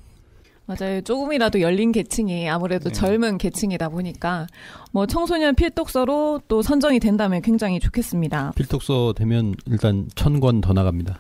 맞아요. 조금이라도 열린 계층이 아무래도 네. 젊은 계층이다 보니까 뭐 청소년 필독서로 또 선정이 된다면 굉장히 좋겠습니다. 필독서 되면 일단 천 권 더 나갑니다.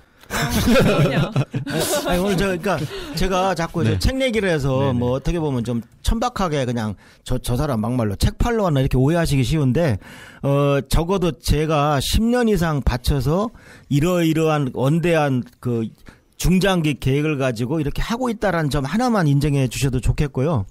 아, 니 오늘 저 그러니까 제가 자꾸 네. 책 얘기를 해서 네네. 뭐 어떻게 보면 좀 천박하게 그냥 저 저 사람 막말로 책 팔러 왔나 이렇게 오해하시기 쉬운데 어 적어도 제가 10년 이상 바쳐서 이러이러한 원대한 그 중장기 계획을 가지고 이렇게 하고 있다라는 점 하나만 인정해 주셔도 좋겠고요.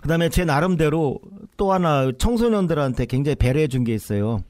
그다음에 제 나름대로 또 하나 청소년들한테 굉장히 배려해 준 게 있어요.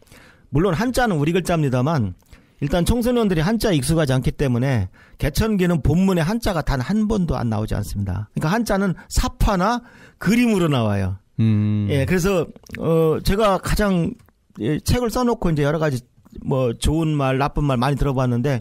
물론 한자는 우리 글자입니다만 일단 청소년들이 한자 익숙하지 않기 때문에 개천기는 본문에 한자가 단 한 번도 안 나오지 않습니다. 그러니까 한자는 사파나 그림으로 나와요. 음. 예, 그래서 어 제가 가장 예, 책을 써놓고 이제 여러 가지 뭐 좋은 말, 나쁜 말 많이 들어봤는데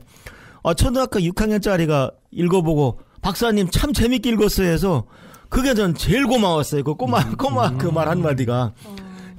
어, 초등학교 6학년짜리가 읽어보고 박사님 참 재밌게 읽었어요 해서 그게 전 제일 고마웠어요. 그 꼬마 음. 꼬마 그 말 한마디가.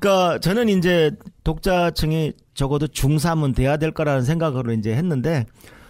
그러니까 저는 이제 독자층이 적어도 중3은 돼야 될 거라는 생각으로 이제 했는데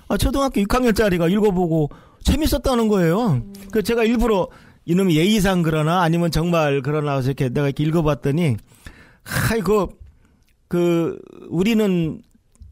아, 초등학교 6학년짜리가 읽어보고 재밌었다는 거예요. 그 제가 일부러 이놈이 예의상 그러나 아니면 정말 그러나 이렇게 내가 이렇게 읽어봤더니 아이고 그 우리는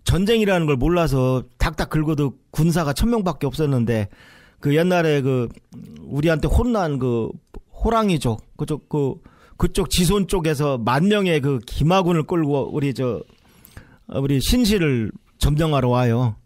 전쟁이라는 걸 몰라서 닥닥 긁어도 군사가 천 명밖에 없었는데 그 옛날에 그 우리한테 혼난 그 호랑이족 그쪽 그 그쪽 지손 쪽에서 만 명의 그 기마군을 끌고 우리 저 우리 신실을 점령하러 와요.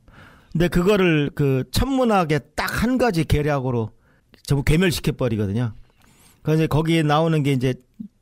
근데 그거를 그 천문학의 딱 한 가지 계략으로 전부 괴멸시켜 버리거든요. 그래서 거기에 나오는 게 이제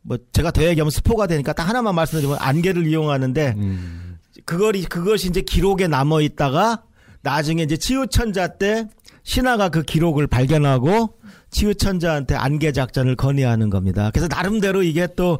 뭐 제가 더 얘기하면 스포가 되니까 딱 하나만 말씀드리면 안개를 이용하는데 음. 그걸 그것이 이제 기록에 남아 있다가 나중에 이제 치유천자 때 신하가 그 기록을 발견하고 치유천자한테 안개 작전을 건의하는 겁니다. 그래서 나름대로 이게 또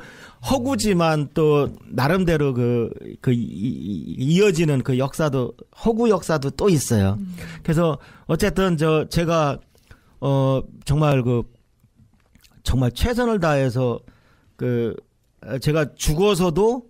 허구지만 또 나름대로 그, 그 이- 이- 이어지는 그 역사도 허구 역사도 또 있어요. 그래서 어쨌든 저 제가 어 정말 그 정말 최선을 다해서 그 제가 죽어서도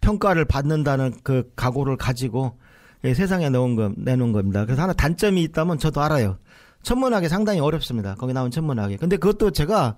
평가를 받는다는 그 각오를 가지고 예, 세상에 내온 거, 내놓은 겁니다. 그래서 하나 단점이 있다면 저도 알아요. 천문학이 상당히 어렵습니다. 거기 나온 천문학이. 근데 그것도 제가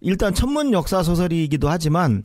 일단 천문 역사 소설이기도 하지만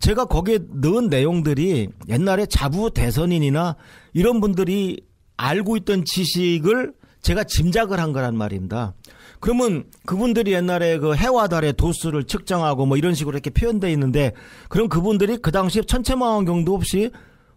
제가 거기에 넣은 내용들이 옛날에 자부 대선인이나 이런 분들이 알고 있던 지식을 제가 짐작을 한 거란 말입니다. 그러면 그분들이 옛날에 그 해와 달의 도수를 측정하고 뭐 이런 식으로 이렇게 표현돼 있는데 그럼 그분들이 그 당시에 천체망원경도 없이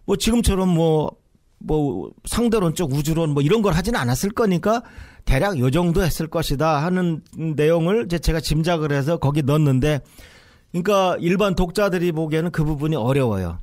뭐 지금처럼 뭐 뭐 상대론적 우주론 뭐 이런 걸 하지는 않았을 거니까 대략 요 정도 했을 것이다 하는 내용을 이제 제가 짐작을 해서 거기 넣었는데 그러니까 일반 독자들이 보기에는 그 부분이 어려워요.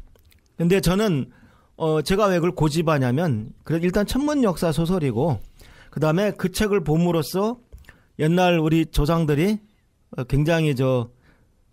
근데 저는 어 제가 왜 그걸 고집하냐면 그래 일단 천문 역사 소설이고 그다음에 그 책을 봄으로써 옛날 우리 조상들이 어, 굉장히 저 어,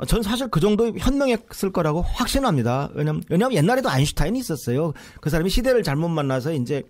전 사실 그 정도 현명했을 거라고 확신합니다. 왜냐면, 왜냐면 옛날에도 아인슈타인이 있었어요. 그 사람이 시대를 잘못 만나서 이제,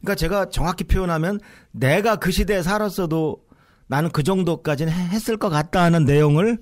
그러니까 제가 정확히 표현하면 내가 그 시대에 살았어도 나는 그 정도까지는 해- 했을 것 같다 하는 내용을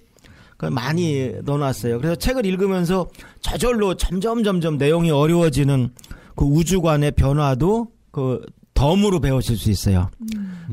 그 많이 넣어놨어요. 그래서 책을 읽으면서 저절로 점점 점점 내용이 어려워지는 그 우주관의 변화도 그 덤으로 배우실 수 있어요.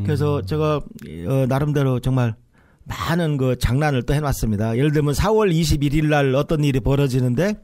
그래서 제가 어, 나름대로 정말 많은 그 장난을 또 해놨습니다. 예를 들면 4월 21일 날 어떤 일이 벌어지는데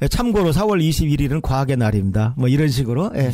예, 참고로 4월 21일은 과학의 날입니다. 뭐 이런 식으로. 예.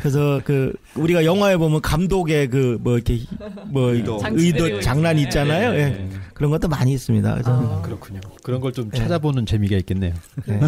그래서 그 우리가 영화에 보면 감독의 그 뭐 이렇게 뭐 의도, 장치들이 장난 이 있잖아요. 네, 예. 네. 그런 것도 많이 있습니다. 그래서 아. 그렇군요. 그런 걸좀 네. 찾아보는 재미가 있겠네요. 예.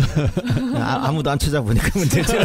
아, 아무도 안 찾아보니까 문제죠.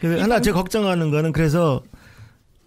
그래서 하나 제가 걱정하는 거는 그래서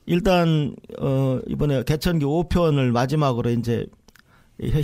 일단 어 이번에 개천기 5편을 마지막으로 이제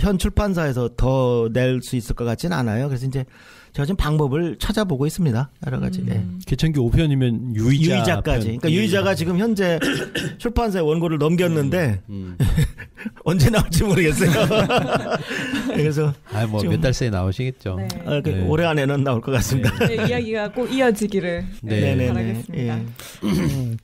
현 출판사에서 더 낼 수 있을 것 같지는 않아요. 그래서 이제 제가 지금 방법을 찾아보고 있습니다. 여러 가지. 예. 개천기 5편이면 유의자 유의자까지. 편. 그러니까 유의자가 지금 현재 출판사에 원고를 넘겼는데 음. 언제 나올지 모르겠어요. 그래서 아뭐 좀- 몇달 새에 나오시겠죠. 네. 어, 그 네. 올해 안에는 나올 것 같습니다. 네, 이야기가 꼭 이어지기를 네. 네. 바라겠습니다. 예.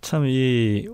참이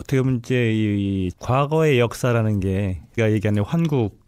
어떻게 보면 이제 이, 이 과거의 역사라는 게 그러니까 얘기하는 환국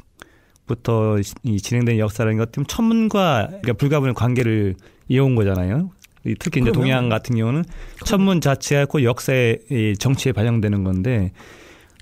부터 이 진행된 역사라는 게 어떻게 보면 천문과 그러니까 불가분의 관계를 이어온 거잖아요. 이 특히 이제 그럼요. 동양 같은 경우는 천문 자체가 그 역사의 이 정치에 반영되는 건데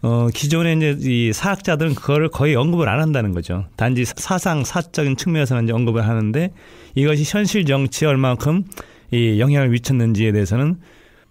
어 기존에 이제 이 사학자들은 그거를 거의 언급을 안 한다는 거죠. 단지 사상 사적인 측면에서는 이제 언급을 하는데 이것이 현실 정치에 얼만큼 이 영향을 미쳤는지에 대해서는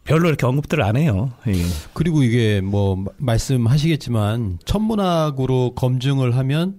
별로 이렇게 언급들을 안 해요. 예. 그리고 이게 뭐 마- 말씀하시겠지만 천문학으로 검증을 하면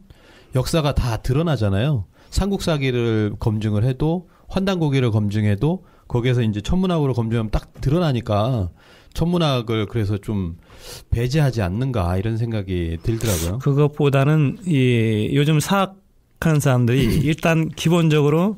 역사가 다 드러나잖아요. 삼국사기를 검증을 해도 환단고기를 검증해도 거기에서 이제 천문학으로 검증하면 딱 드러나니까 천문학을 그래서 좀 배제하지 않는가 이런 생각이 들더라고요. 그것보다는 이 요즘 사학하는 사람들이 일단 기본적으로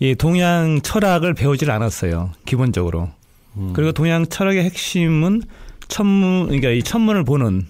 이 동양 철학을 배우질 않았어요. 기본적으로. 음. 그리고 동양 철학의 핵심은 천문, 그러니까 이 천문을 보는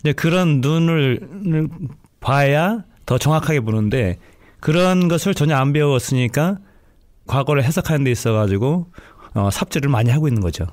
이제 그런 눈을 을 봐야 더 정확하게 보는데 그런 것을 전혀 안 배웠으니까 과거를 해석하는 데 있어 가지고 어, 삽질을 많이 하고 있는 거죠.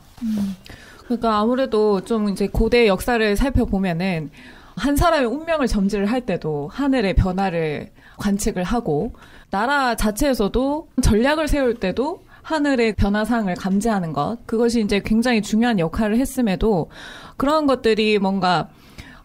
그러니까 아무래도 좀 이제 고대 역사를 살펴보면은 한 사람의 운명을 점지를 할 때도 하늘의 변화를 관측을 하고 나라 자체에서도 전략을 세울 때도 하늘의 변화상을 감지하는 것 그것이 이제 굉장히 중요한 역할을 했음에도 그런 것들이 뭔가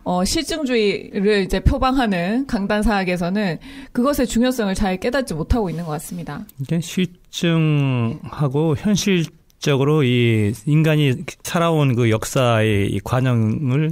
어, 실증주의를 이제 표방하는 강단 사학에서는 그것의 중요성을 잘 깨닫지 못하고 있는 것 같습니다. 이게 실증하고 현실 적으로 이 인간이 살아온 그 역사의 이 관영을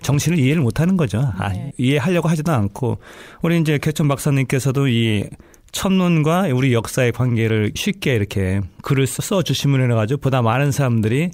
정신을 이해를 못하는 거죠. 아, 네. 이해하려고 하지도 않고 우리 이제 개천 박사님께서도 이 천문과 우리 역사의 관계를 쉽게 이렇게 글을 써 주심을 해가지고 보다 많은 사람들이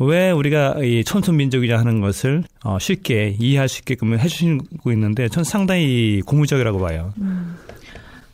왜 우리가 이 천수 민족이냐 하는 것을 어, 쉽게 이해할 수 있게끔 해주시고 있는데 전 상당히 고무적이라고 봐요.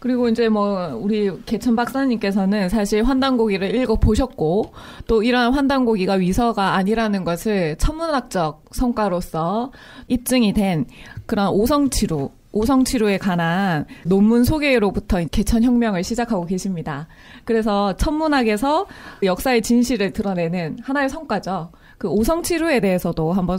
그리고 이제 뭐 우리 개천 박사님께서는 사실 환단고기를 읽어 보셨고 또 이러한 환단고기가 위서가 아니라는 것을 천문학적 성과로서 입증이 된 그런 오성치루 오성치루에 관한 논문 소개로부터 개천 혁명을 시작하고 계십니다. 그래서 천문학에서 역사의 진실을 드러내는 하나의 성과죠. 그 오성치루에 대해서도 한번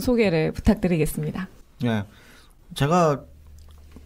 소개를 부탁드리겠습니다. 예. 제가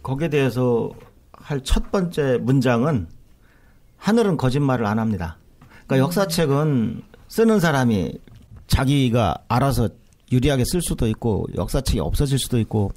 거기에 대해서 할 첫 번째 문장은 하늘은 거짓말을 안 합니다. 그러니까 역사책은 쓰는 사람이 자기가 알아서 유리하게 쓸 수도 있고 역사책이 없어질 수도 있고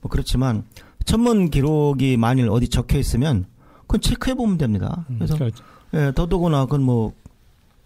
뭐 그렇지만 천문 기록이 만일 어디 적혀 있으면 그건 체크해 보면 됩니다. 그래서 그렇죠. 예, 더더구나 그건 뭐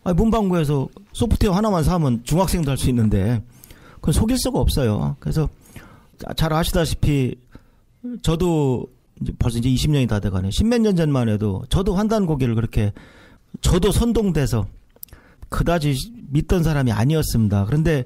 아니, 문방구에서 소프트웨어 하나만 사면 중학생도 할 수 있는데 그건 속일 수가 없어요. 그래서 자- 잘 아시다시피 저도 이제 벌써 이제 20년이 다 돼가네. 십몇 년 전만 해도 저도 환단 고기를 그렇게 저도 선동돼서 그다지 믿던 사람이 아니었습니다. 그런데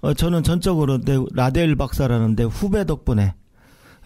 어, 저는 전적으로 내 라델 박사라는 내 후배 덕분에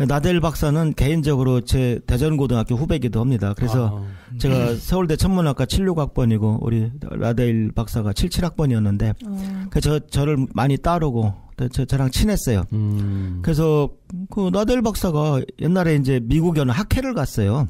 나델 박사는 개인적으로 제 대전고등학교 후배기도 합니다. 그래서 아, 제가 서울대 천문학과 76학번이고 우리 라데일 박사가 77학번이었는데 그저 저를 많이 따르고 또 저, 저랑 친했어요. 음. 그래서 그 나델 박사가 옛날에 이제 미국에 어느 학회를 갔어요.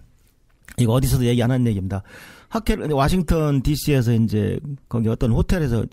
이거 어디서도 얘기 안 한 얘기입니다. 학회를 와싱턴 D.C.에서 이제 거기 어떤 호텔에서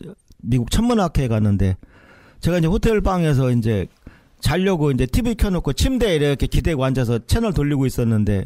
미국 천문학회에 갔는데 제가 이제 호텔 방에서 이제 자려고 이제 TV 켜놓고 침대에 이렇게 기대고 앉아서 채널 돌리고 있었는데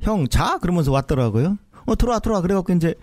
형 자? 그러면서 왔더라고요. 어 들어와 들어와 그래갖고 이제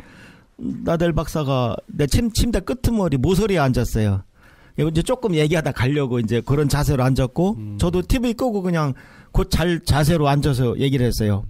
나델 박사가 내 침, 침대 끄트머리 모서리에 앉았어요. 이제 조금 얘기하다 가려고 이제 그런 자세로 앉았고 음. 저도 TV 끄고 그냥 곧 잘 자세로 앉아서 얘기를 했어요.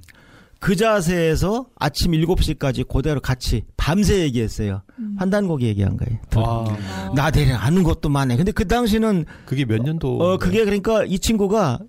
그 자세에서 아침 7시까지 그대로 같이 밤새 얘기했어요. 환단고기 얘기한 거예요. 아, 나 대리 아는 것도 많네. 근데 그 당시는 그게 몇 년도? 어 그게 그러니까 이 친구가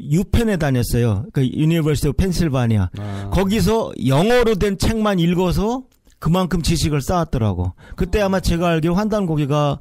유펜에 다녔어요. 그 University Pennsylvania. 아. 거기서 영어로 된 책만 읽어서 그만큼 지식을 쌓았더라고. 그때 아마 제가 알기로 환단고기가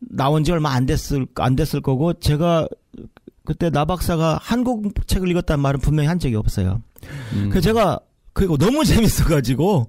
나온 지 얼마 안 됐을 안 됐을 거고 제가 그때 나 박사가 한국 책을 읽었다는 말은 분명히 한 적이 없어요. 음. 그 제가 그리고 너무 재밌어가지고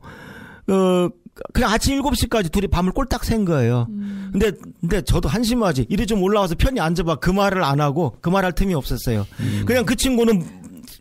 어 그냥 아침 7시까지 둘이 밤을 꼴딱 샌 거예요. 근데 근데 저도 한심하지. 이리 좀 올라와서 편히 앉아봐. 그 말을 안 하고 그 말 할 틈이 없었어요. 음. 그냥 그 친구는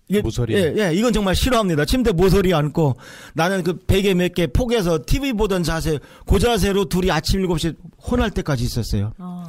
이게- 모서리. 예, 예, 이건 정말 싫어합니다. 침대 모서리 앉고 나는 그 베개 몇 개 포개서 TV 보던 자세, 그 자세로 둘이 아침 7시 혼할 때까지 있었어요. 아,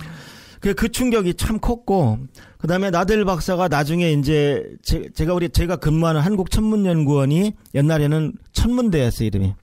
그, 그 충격이 참 컸고, 그 다음에 나델 박사가 나중에 이제, 제, 제가 우리, 제가 근무하는 한국 천문연구원이 옛날에는 천문대였어요, 이름이.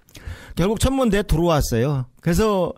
결국 천문대에 들어왔어요. 그래서,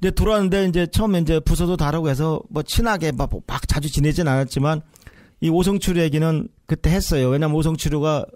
이제 들어왔는데, 이제 처음에 이제 부서도 다르고 해서, 뭐, 친하게 막, 막 자주 지내진 않았지만, 이 오성추류 얘기는 그때 했어요. 왜냐면 오성추류가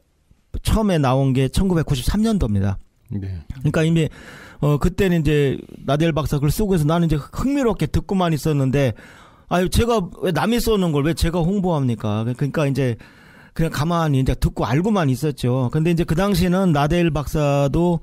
처음에 나온 게 1993년도입니다. 네. 그러니까 이미 어 그때는 이제 나델 박사 글 쓰고 해서 나는 이제 흥미롭게 듣고만 있었는데 아유 제가 왜 남이 써놓은 걸 왜 제가 홍보합니까? 그러니까 이제 그냥 가만히 이제 듣고 알고만 있었죠. 근데 이제 그 당시는 나델 박사도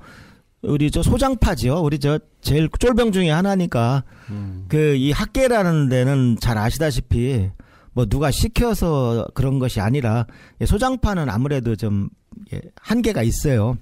우리 저 소장파지요. 우리 저 제일 쫄병 중에 하나니까 음. 그이 학계라는 데는 잘 아시다시피 뭐 누가 시켜서 그런 것이 아니라 예, 소장파는 아무래도 좀 예, 한계가 있어요.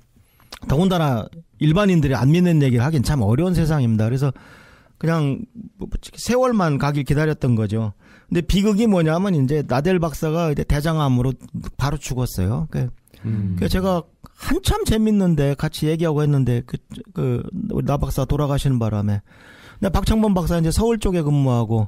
더군다나 일반인들이 안 믿는 얘기를 하긴 참 어려운 세상입니다. 그래서 그냥 뭐 세월만 가길 기다렸던 거죠. 근데 비극이 뭐냐면 이제 나델 박사가 이제 대장암으로 바로 죽었어요. 그 음. 그래서 제가 한참 재밌는데 같이 얘기하고 했는데 그, 그, 우리 나 박사 돌아가시는 바람에. 근데 박창범 박사 이제 서울 쪽에 근무하고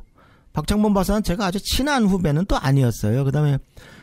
박창범 박사는 제가 아주 친한 후배는 또 아니었어요. 그 다음에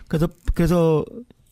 그래서, 그래서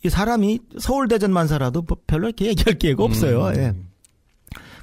이 사람이 서울대전만 살아도 뭐 별로 이렇게 얘기할 기회가 없어요. 음. 예.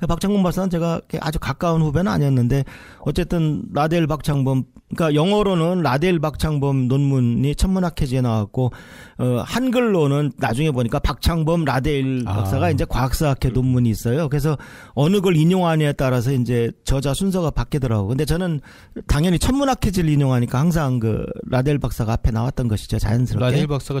그 박창범 박사는 제가 아주 가까운 후배는 아니었는데 어쨌든 라델 박창범 그러니까 영어로는 라델 박창범 논문이 천문학회지에 나왔고 어 한글로는 나중에 보니까 박창범 라델 아. 박사가 이제 과학사학회 논문이 있어요. 그래서 어느 걸 인용하느냐에 따라서 이제 저자 순서가 바뀌더라고. 근데 저는 당연히 천문학회지를 인용하니까 항상 그 라델 박사가 앞에 나왔던 것이죠. 자연스럽게. 라델 박사가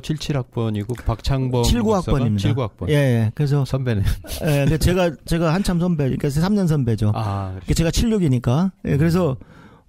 77학번이고 박창범 79학번입니다. 79학번. 예, 예. 그래서 선배네. 예, 근데 제가 제가 한참 선배, 그러니까 3년 선배죠. 아, 그러니까 제가 76이니까. 예, 그래서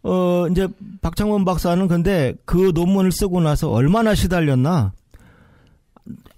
어 이제 박창원 박사는 근데 그 논문을 쓰고 나서 얼마나 시달렸나?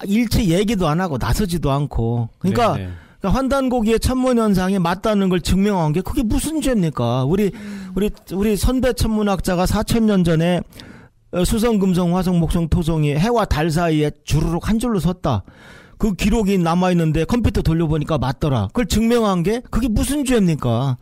일체 얘기도 안 하고 나서지도 않고. 그러니까, 네, 네. 그러니까 환단고기의 천문 현상이 맞다는 걸 증명한 게 그게 무슨 죄입니까? 우리 우리 우리 선배 천문학자가 4천 년 전에 어, 수성, 금성, 화성, 목성, 토성이 해와 달 사이에 주르륵 한 줄로 섰다. 그 기록이 남아 있는데 컴퓨터 돌려보니까 맞더라. 그걸 증명한 게 그게 무슨 죄입니까?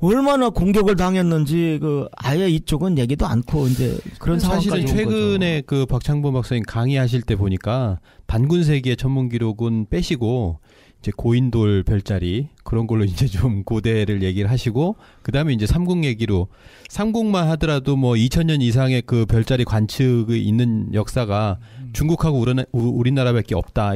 얼마나 공격을 당했는지 그 아예 이쪽은 얘기도 않고 이제 그런 사실은 온 최근에. 그 박창범 박사님 강의하실 때 보니까 단군 세기의 천문 기록은 빼시고 이제 고인돌 별자리 그런 걸로 이제 좀 고대를 얘기를 하시고 그다음에 이제 삼국 얘기로 삼국만 하더라도 뭐 2000년 이상의 그 별자리 관측이 있는 역사가 중국하고 우리나, 우- 우리나라밖에 없다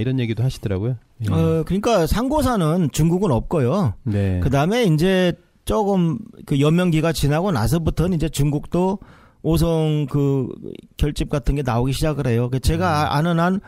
이런 얘기도 하시더라고요. 예. 어 그러니까 상고사는 중국은 없고요. 네. 그 다음에 이제 조금 그 연명기가 지나고 나서부터는 이제 중국도 오성 그 결집 같은 게 나오기 시작을 해요. 그 제가 아- 아는 한,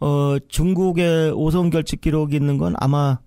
어, 중국의 오성 결집 기록이 있는 건 아마,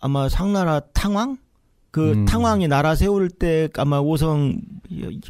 아마 상나라 탕왕? 그 음. 탕왕이 나라 세울 때 아마 오성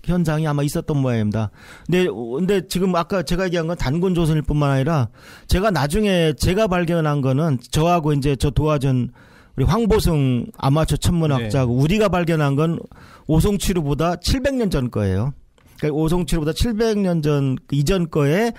현상이 아마 있었던 모양입니다. 근데, 근데 지금 아까 제가 얘기한 건 단군 조선일 뿐만 아니라 제가 나중에 제가 발견한 거는 저하고 이제 저 도와준 우리 황보승 아마추어 천문학자고 우리가 발견한 건 오송치루보다 700년 전 거예요. 그러니까 오송치루보다 700년 전 그 이전 거에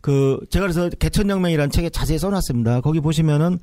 그 제가 그래서 개천혁명이라는 책에 자세히 써놨습니다. 거기 보시면은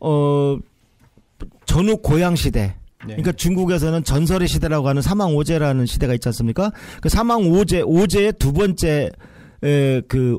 어 전후 고향 시대. 네. 그러니까 중국에서는 전설의 시대라고 하는 사망 오제라는 시대가 있지 않습니까? 그 사망 오제 오제의 두 번째 그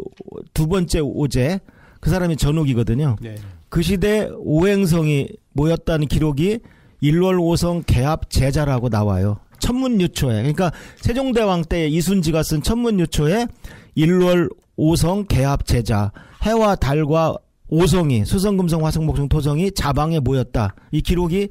두 번째 오제 그 사람이 전욱이거든요. 네. 그 시대 오행성이 모였다는 기록이 일월 오성 개합 제자라고 나와요. 천문유초에. 그러니까 세종대왕 때 이순지가 쓴 천문유초에 일월 오성 개합 제자. 해와 달과 오성이 수성금성 화성목성 토성이 자방에 모였다. 이 기록이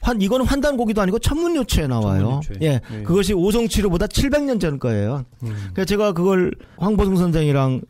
환 이거는 환단고기도 아니고 천문유초에 나와요. 천문유초에. 예. 네. 그것이 오성치료보다 700년 전 거예요. 음. 그래서 제가 그걸 황보승 선생이랑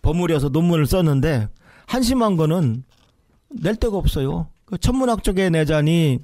버무려서 논문을 썼는데 한심한 거는 낼 데가 없어요. 그 천문학 쪽의 내잔이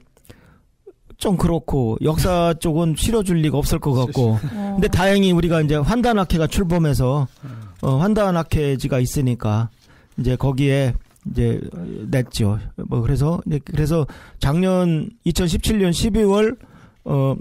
좀 그렇고 역사 쪽은 실어줄 리가 없을 것 같고. 어, 근데 다행히 우리가 이제 환단학회가 출범해서 어, 환단학회지가 있으니까 이제 거기에 이제 냈죠. 뭐 그래서 그래서 작년 2017년 12월 어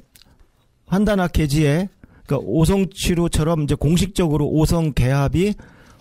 환단학회지에 그러니까 오성치료처럼 이제 공식적으로 오성 개합이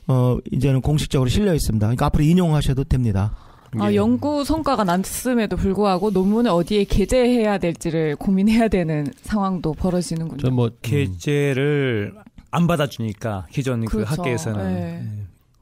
어 이제는 공식적으로 실려 있습니다. 그러니까 앞으로 인용하셔도 됩니다. 아, 예. 연구 성과가 났음에도 불구하고 논문을 어디에 게재해야 될지를 고민해야 되는 상황도 벌어지는군요. 저뭐 음. 게재를 안 받아주니까 기존 그 그렇죠. 학계에서는 네. 네.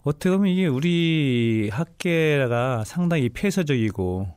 어떻게 보면 이게 우리 학계가 상당히 폐쇄적이고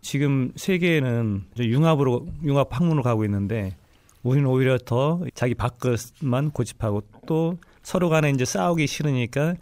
지금 세계는 이제 융합으로 융합 학문으로 가고 있는데 우리는 오히려 더 자기 밥그릇만 고집하고 또 서로 간에 이제 싸우기 싫으니까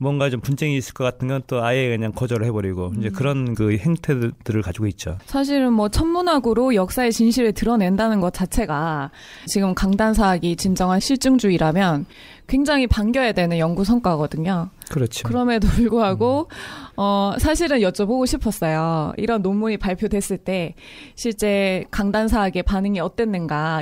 뭔가 좀 분쟁이 있을 것 같은 건 또 아예 그냥 거절을 해버리고 이제 그런 그 행태들을 가지고 있죠. 사실은 뭐 천문학으로 역사의 진실을 드러낸다는 것 자체가 지금 강단사학이 진정한 실증주의라면 굉장히 반겨야 되는 연구 성과거든요. 그렇죠. 그럼에도 불구하고 어 사실은 여쭤보고 싶었어요. 이런 논문이 발표됐을 때 실제 강단사학의 반응이 어땠는가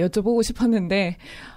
여쭤보고 싶었는데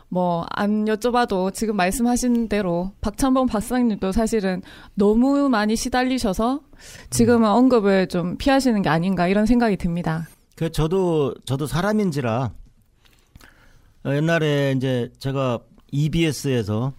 뭐 안 여쭤봐도 지금 말씀하신 대로 박찬범 박사님도 사실은 너무 많이 시달리셔서 지금은 언급을 좀 피하시는 게 아닌가 이런 생각이 듭니다. 그 저도 저도 사람인지라 어, 옛날에 이제 제가 EBS에서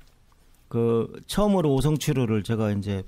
그 처음으로 오성 치료를 제가 이제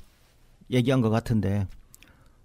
얘기한 것 같은데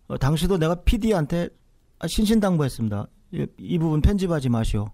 어, 당시도 내가 PD한테 신신당부했습니다. 이, 이 부분 편집하지 마시오.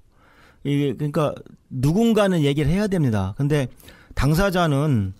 이게 그러니까 누군가는 얘기를 해야 됩니다. 근데 당사자는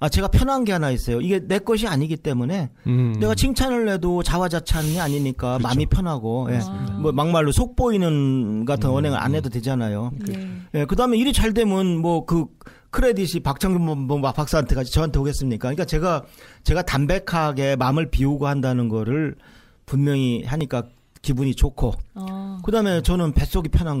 아 제가 편한 게 하나 있어요. 이게 내 것이 아니기 때문에 음. 내가 칭찬을 해도 자화자찬이 아니니까 마음이 편하고 예. 뭐 막말로 속 보이는 같은 언행을 안 해도 되잖아요. 네. 예, 그다음에 일이 잘 되면 뭐 그 크레딧이 박창균 뭐, 뭐 박사한테 가지 저한테 오겠습니까? 그러니까 제가 제가 담백하게 마음을 비우고 한다는 거를 분명히 하니까 기분이 좋고 어. 그다음에 저는 뱃속이 편한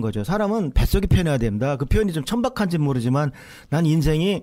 거죠. 사람은 뱃속이 편해야 됩니다. 그 표현이 좀 천박한지 모르지만 난 인생이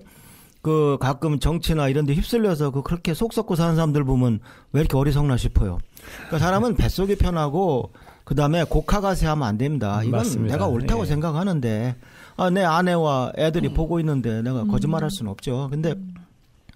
그 가끔 정치나 이런 데 휩쓸려서 그 그렇게 속 썩고 사는 사람들 보면 왜 이렇게 어리석나 싶어요. 그러니까 사람은 뱃속이 편하고 그다음에 곡하가세 하면 안 됩니다. 이건 맞습니다. 내가 옳다고 예. 생각하는데 아, 내 아내와 애들이 보고 있는데 내가 거짓말할 수는 없죠. 근데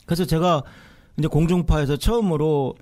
그래서 제가 이제 공중파에서 처음으로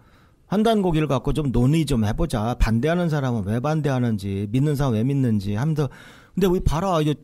한단고기를 갖고 좀 논의 좀 해보자. 반대하는 사람은 왜 반대하는지, 믿는 사람 왜 믿는지 하면서 근데 우리 봐라 이게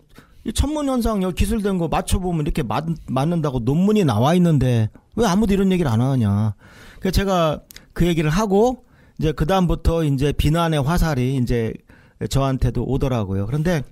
이 천문 현상 여기 기술된 거 맞춰보면 이렇게 맞, 맞는다고 논문이 나와 있는데 왜 아무도 이런 얘기를 안 하냐. 그래서 제가 그 얘기를 하고 이제 그 다음부터 이제 비난의 화살이 이제 저한테도 오더라고요. 그런데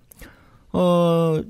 어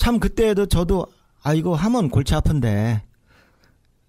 참 그때도 저도 아 이거 하면 골치 아픈데.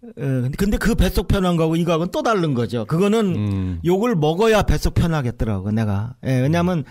어, 근데 그 뱃속 편한 거하고 이거하고는 또 다른 거죠. 그거는 음. 욕을 먹어야 뱃속 편하겠더라고 내가. 예, 왜냐하면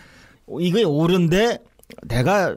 이게 옳은데 내가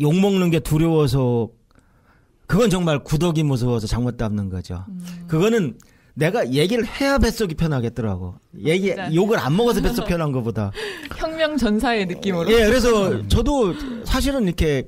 욕 먹는 게 두려워서 그건 정말 구덕이 무서워서 잘못 담는 거죠. 그거는 내가 얘기를 해야 뱃속이 편하겠더라고. 얘기 진짜. 욕을 안 먹어서 뱃속 편한 것보다. 혁명 전사의 느낌으로. 예, 그래서 저도 사실은 이렇게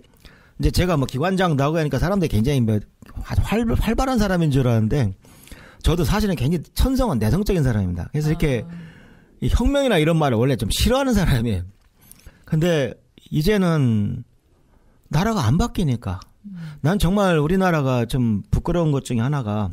이제 제가 뭐 기관장 나오고 하니까 사람들이 굉장히 뭐 활, 활발한 사람인 줄 알았는데 저도 사실은 굉장히 천성은 내성적인 사람입니다. 그래서 이렇게 이 혁명이나 이런 말을 원래 좀 싫어하는 사람이에요. 근데 이제는 나라가 안 바뀌니까 난 정말 우리나라가 좀 부끄러운 것 중에 하나가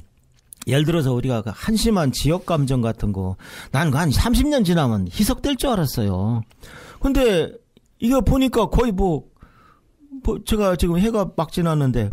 예를 들어서 우리가 그 한심한 지역 감정 같은 거, 난 한 30년 지나면 희석될 줄 알았어요. 근데 이거 보니까 거의 뭐, 뭐 제가 지금 해가 막 지났는데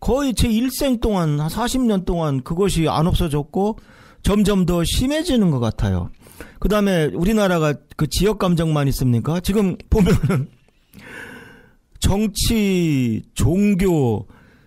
거의 제 일생 동안 한 40년 동안 그것이 안 없어졌고 점점 더 심해지는 것 같아요. 그 다음에 우리나라가 그 지역 감정만 있습니까? 지금 보면은 정치, 종교,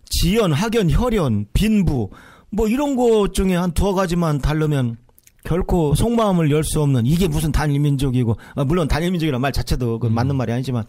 지연, 학연, 혈연, 빈부 뭐 이런 것 중에 한 두어 가지만 다르면 결코 속마음을 열 수 없는 이게 무슨 단일민족이고 아, 물론 단일민족이란 말 자체도 그 맞는 말이 아니지만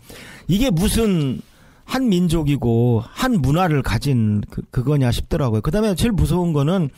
이게 무슨 한 민족이고 한 문화를 가진 그, 그거냐 싶더라고요. 그다음에 제일 무서운 거는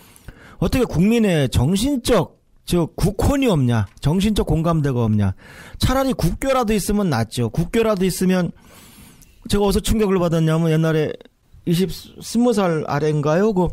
어떻게 국민의 정신적 저 국혼이 없냐, 정신적 공감대가 없냐. 차라리 국교라도 있으면 낫죠. 국교라도 있으면 제가 어디서 충격을 받았냐면 옛날에 20, 20살 아래인가요? 그,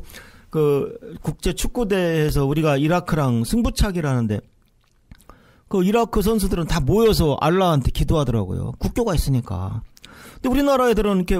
그 국제 축구대회에서 우리가 이라크랑 승부차기라는데 그 이라크 선수들은 다 모여서 알라한테 기도하더라고요. 국교가 있으니까. 우리나라 애들은 이렇게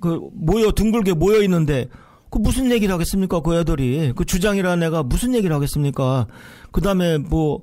그 모여 둥글게 모여 있는데 그 무슨 얘기를 하겠습니까? 그 애들이 그 주장이라는 애가 무슨 얘기를 하겠습니까? 그 다음에 뭐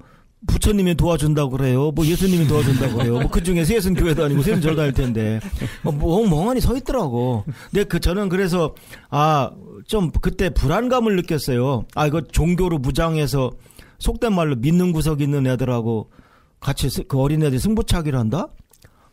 부처님이 도와준다고 그래요. 뭐 예수님이 도와준다고 그래요. 뭐 그 중에 세순 교회도 아니고 세순 절 다닐 텐데 뭐 멍- 멍하니 서 있더라고. 근데 그 저는 그래서 아 좀 그때 불안감을 느꼈어요. 아 이거 종교로 무장해서 속된 말로 믿는 구석 있는 애들하고 같이 스- 그 어린애들이 승부차기를 한다?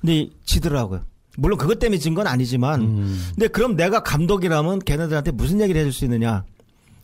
근데 지더라고요. 물론 그것 때문에 진 건 아니지만 음. 근데 그럼 내가 감독이라면 걔네들한테 무슨 얘기를 해줄 수 있느냐?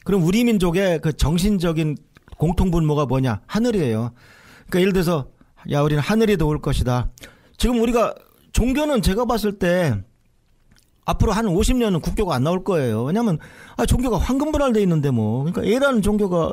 그럼 우리 민족의 그 정신적인 공통 분모가 뭐냐? 하늘이에요. 그러니까 예를 들어서 야 우리는 하늘이 도울 것이다. 지금 우리가 종교는 제가 봤을 때 앞으로 한 50년은 국교가 안 나올 거예요. 왜냐하면 아, 종교가 황금분할돼 있는데 뭐 그러니까 A라는 종교가 어,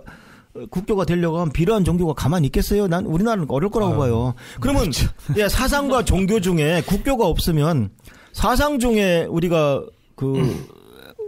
국교가 되려고 하면 B라는 종교가 가만히 있겠어요? 난 우리나라는 어려울 거라고 아유, 봐요. 그러면 예, 사상과 종교 중에 국교가 없으면 사상 중에 우리가 그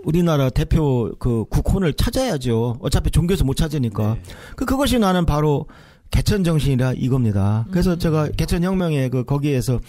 우리나라 대표 그 국혼을 찾아야죠. 어차피 종교에서 못 찾으니까. 그 그것이 나는 바로 개천 정신이라 이겁니다. 그래서 제가 개천 혁명에 그 거기에서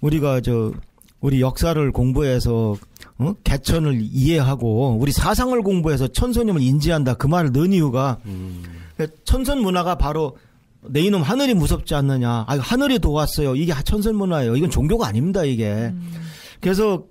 우리가 저 우리 역사를 공부해서 어? 개천을 이해하고 우리 사상을 공부해서 천손님을 인지한다 그 말을 넣은 이유가 그 천선 문화가 바로 내 이놈 하늘이 무섭지 않느냐. 아, 하늘이 도왔어요. 이게 천선 문화예요. 이건 종교가 아닙니다, 이게. 그래서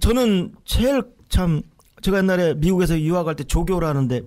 저는 제일 참 제가 옛날에 미국에서 유학할 때 조교라는데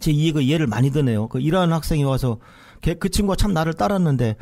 제 이해가 이해를 많이 드네요. 그 이러한 학생이 와서 걔- 그 친구가 참 나를 따랐는데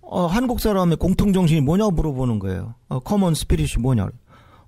어, 한국 사람의 공통 정신이 뭐냐고 물어보는 거예요. 어, common spirit이 뭐냐.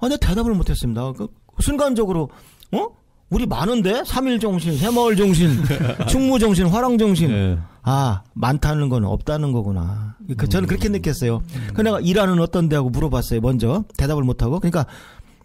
아, 내가 대답을 못했습니다. 그 순간적으로 어 우리 많은데? 삼일 정신, 새마을 정신, 충무 정신, 화랑 정신. 네. 아, 많다는 건 없다는 거구나. 그, 저는 그렇게 느꼈어요. 그 내가 이란은 어떤 데 하고 물어봤어요, 먼저. 대답을 못 하고. 그러니까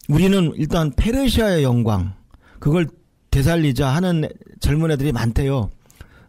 우리는 일단 페르시아의 영광, 그걸 되살리자 하는 젊은 애들이 많대요.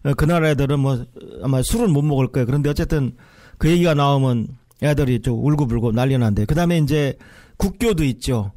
어, 그 나라 애들은 뭐 아마 술은 못 먹을 거예요. 그런데 어쨌든 그 얘기가 나오면 애들이 좀 울고불고 난리 난대. 그 다음에 이제 국교도 있죠.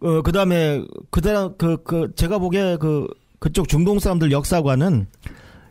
어, 그 다음에, 그다음, 그, 그, 제가 보기에 그, 그쪽 중동 사람들 역사관은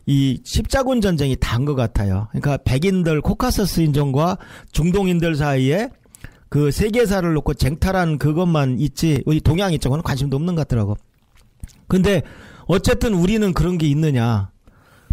이 십자군 전쟁이 단 것 같아요. 그러니까 백인들, 코카서스 인종과 중동인들 사이에 그 세계사를 놓고 쟁탈한 그것만 있지, 우리 동양 이쪽은 관심도 없는 것 같더라고. 근데 어쨌든 우리는 그런 게 있느냐.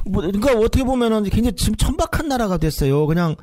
뭐, 그러니까 어떻게 보면은 굉장히 지금 천박한 나라가 됐어요. 그냥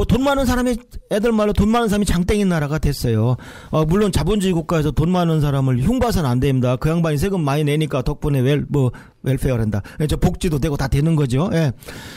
뭐 돈 많은 사람이 애들 말로 돈 많은 사람이 장땡인 나라가 됐어요. 어, 물론 자본주의 국가에서 돈 많은 사람을 흉봐서는 안 됩니다. 그 양반이 세금 많이 내니까 덕분에 웰, 뭐, 웰페어란다. 저 복지도 되고 다 되는 거죠. 예.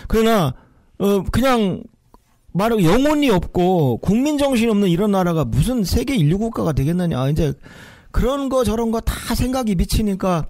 그러나, 어, 그냥, 말하고 영혼이 없고 국민 정신이 없는 이런 나라가 무슨 세계 인류 국가가 되겠느냐. 이제 그런 거 저런 거 다 생각이 미치니까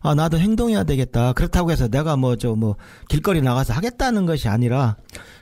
아, 나도 행동해야 되겠다. 그렇다고 해서 내가 뭐, 저, 뭐, 길거리 나가서 하겠다는 것이 아니라,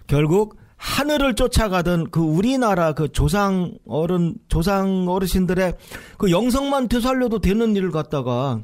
결국, 하늘을 쫓아가던 그 우리나라 그 조상 어른, 조상 어르신들의 그 영성만 되살려도 되는 일을 갖다가,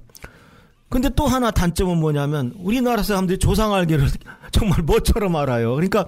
근데 또 하나 단점은 뭐냐면, 우리나라 사람들이 조상 알기를 정말 뭐처럼 알아요. 그러니까,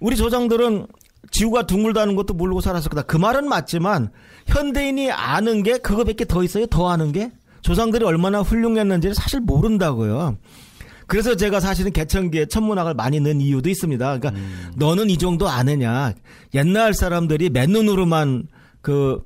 우리 조상들은 지구가 둥글다는 것도 모르고 살았을 거다. 그 말은 맞지만, 현대인이 아는 게 그거밖에 더 있어요? 더 아는 게? 조상들이 얼마나 훌륭했는지를 사실 모른다고요. 그래서 제가 사실은 개천기에 천문학을 많이 넣은 이유도 있습니다. 그러니까 음. 너는 이 정도 아느냐. 옛날 사람들이 맨눈으로만 그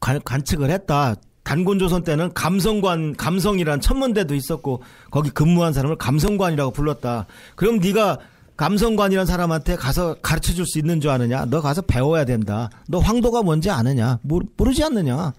관, 관측을 했다. 단군조선 때는 감성관, 감성이란 천문대도 있었고 거기 근무한 사람을 감성관이라고 불렀다. 그럼 네가 감성관이란 사람한테 가서 가르쳐 줄 수 있는 줄 아느냐? 너 가서 배워야 된다. 너 황도가 뭔지 아느냐? 모르, 모르지 않느냐?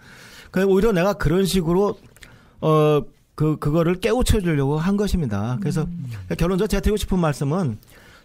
그 오히려 내가 그런 식으로 어 그 그거를 깨우쳐 주려고 한 것입니다. 그래서 음. 결론적으로 제가 드리고 싶은 말씀은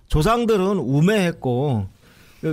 조상들은 우매했고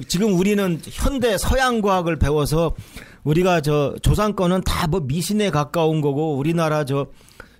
지금 우리는 현대 서양 과학을 배워서 우리가 저 조상 거는 다뭐 미신에 가까운 거고 우리나라 저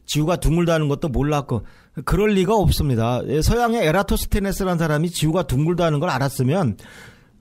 지구가 둥글다는 것도 몰랐고 그럴 리가 없습니다. 서양의 에라토스테네스라는 사람이 지구가 둥글다는 걸 알았으면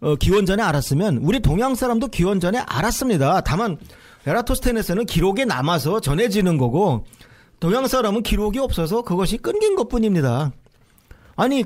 어, 기원 전에 알았으면 우리 동양 사람도 기원 전에 알았습니다. 다만 에라토스테네스는 기록에 남아서 전해지는 거고 동양 사람은 기록이 없어서 그것이 끊긴 것 뿐입니다. 아니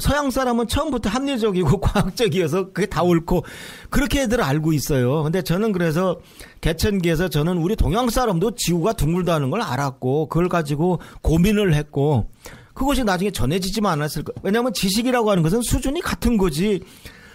서양 사람은 처음부터 합리적이고 과학적이어서 그게 다 옳고 그렇게들 알고 있어요. 근데 저는 그래서 개천기에서 저는 우리 동양 사람도 지구가 둥글다는 걸 알았고 그걸 가지고 고민을 했고 그것이 나중에 전해지지만 않았을 거. 왜냐하면 지식이라고 하는 것은 수준이 같은 거지.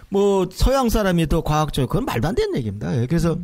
뭐 서양 사람이 더 과학적 그건 말도 안 되는 얘기입니다. 그래서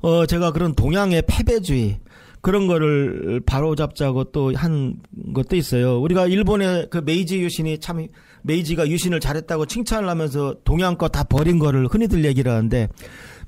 어, 제가 그런 동양의 패배주의, 그런 거를 바로 잡자고 또 한 것도 있어요. 우리가 일본의 그 메이지 유신이 참 메이지가 유신을 잘했다고 칭찬을 하면서 동양 거 다 버린 거를 흔히들 얘기를 하는데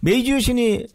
메이지 유신이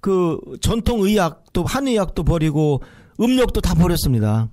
그 전통 의학도 한의학도 버리고 음력도 다 버렸습니다.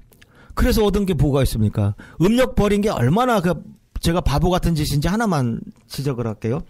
그래서 얻은 게 뭐가 있습니까? 음력 버린 게 얼마나 그 제가 바보 같은 짓인지 하나만 지적을 할게요.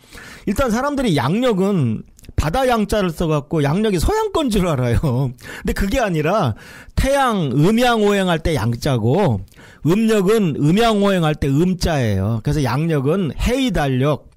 일단 사람들이 양력은 바다 양자를 써갖고 양력이 서양 건 줄 알아요. 근데 그게 아니라 태양 음양오행할 때 양자고 음력은 음양오행할 때 음자예요. 그래서 양력은 해의 달력,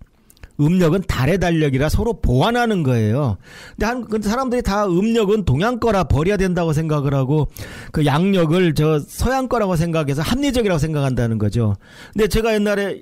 음력은 달의 달력이라 서로 보완하는 거예요. 근데 한 근데 사람들이 다 음력은 동양 거라 버려야 된다고 생각을 하고 그 양력을 저 서양 거라고 생각해서 합리적이라고 생각한다는 거죠. 근데 제가 옛날에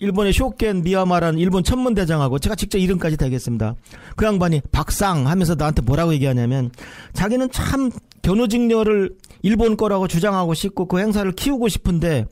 일본의 쇼켄 미야마라는 일본 천문대장하고 제가 직접 이름까지 대겠습니다. 그 양반이 박상 하면서 나한테 뭐라고 얘기하냐면 자기는 참 견우직녀를 일본 거라고 주장하고 싶고 그 행사를 키우고 싶은데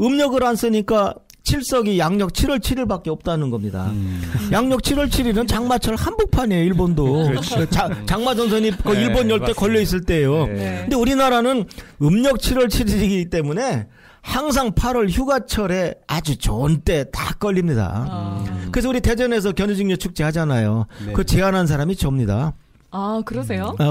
음력을 안 쓰니까 칠석이 양력 7월 7일밖에 없다는 겁니다. 음. 양력 7월 7일은 장마철 한복판이에요, 일본도. 그렇죠. 자, 장마 전선이 그 네, 일본 열대 걸려 있을 때예요. 네. 근데 우리나라는 음력 7월 7일이기 때문에 항상 8월 휴가철에 아주 좋은 때 다 걸립니다. 음. 그래서 우리 대전에서 견우직녀 축제 하잖아요. 네. 그 제안한 사람이 접니다. 아 그러세요? 아,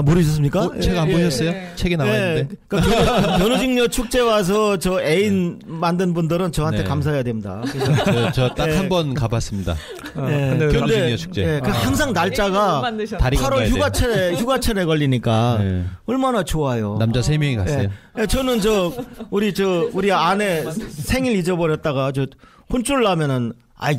모르셨습니까? 어, 책안 예, 보셨어요? 예. 책에 나와 있는데. 예, 그러니까 견우직녀 축제 와서 저 애인 만든 분들은 저한테 네. 감사해야 됩니다. 저딱 예. 한번 가봤습니다. 어, 예, 근데 견- 견우직녀 축제. 예, 그 아. 항상 날짜가 만드셨. 다리 8월 건너야 휴가철에 휴가철에 걸리니까 네. 얼마나 좋아요. 남자 세 명이 갔어요. 예, 저는 저 우리 저 우리 아내 생일 잊어버렸다가 저 혼쭐 나면은 아이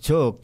저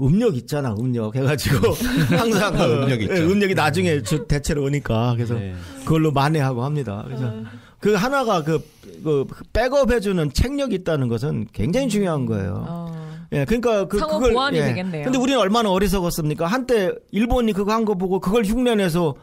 음력 있잖아 음력 해가지고 항상 그, 음력 있죠. 예, 음력이 나중에 저 대체로 오니까 그래서 네. 그걸로 만회하고 합니다. 그래서 그 하나가 그, 그 백업 해주는 책력이 있다는 것은 굉장히 중요한 거예요. 어. 예, 그러니까 그 상호 그걸 보완이 예. 되겠네요. 근데 우리는 얼마나 어리석었습니까? 한때 일본이 그거 한 거 보고 그걸 흉내내서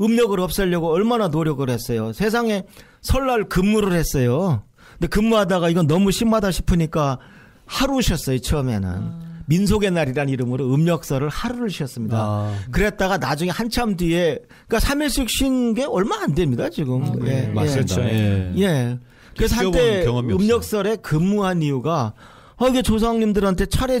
음력을 없애려고 얼마나 노력을 했어요. 세상에 설날 근무를 했어요. 근데 근무하다가 이건 너무 심하다 싶으니까 하루 쉬었어요, 처음에는. 아. 민속의 날이라는 이름으로 음력설을 하루를 쉬었습니다. 아, 그랬다가 나중에 한참 뒤에 그러니까 3일씩 쉰 게 얼마 안 됩니다, 지금. 아, 예, 네. 맞습니다. 그렇죠. 예. 예. 그래서 한때. 음력설에 근무한 이유가 아, 이게 조상님들한테 차례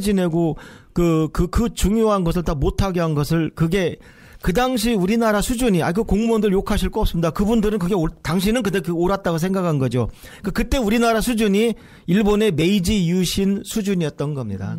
지내고 그, 그, 그 중요한 것을 다 못하게 한 것을 그게 그 당시 우리나라 수준이, 아, 그 공무원들 욕하실 거 없습니다. 그분들은 그게 올, 당시는 그때 그 옳았다고 생각한 거죠. 그, 그때 우리나라 수준이 일본의 메이지 유신 수준이었던 겁니다.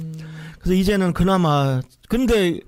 그래서 이제는 그나마, 근데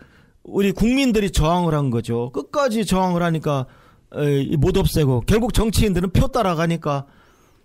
우리 국민들이 저항을 한 거죠. 끝까지 저항을 하니까 에, 못 없애고 결국 정치인들은 표 따라가니까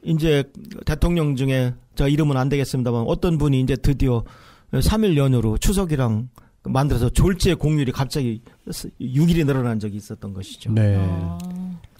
이제 대통령 중에 저 이름은 안 되겠습니다만 어떤 분이 이제 드디어 3일 연휴로 추석이랑 만들어서 졸지의 공휴일이 갑자기 6일이 늘어난 적이 있었던 것이죠. 네. 아.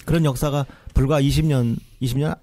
그런 역사가 불과 20년 20년 전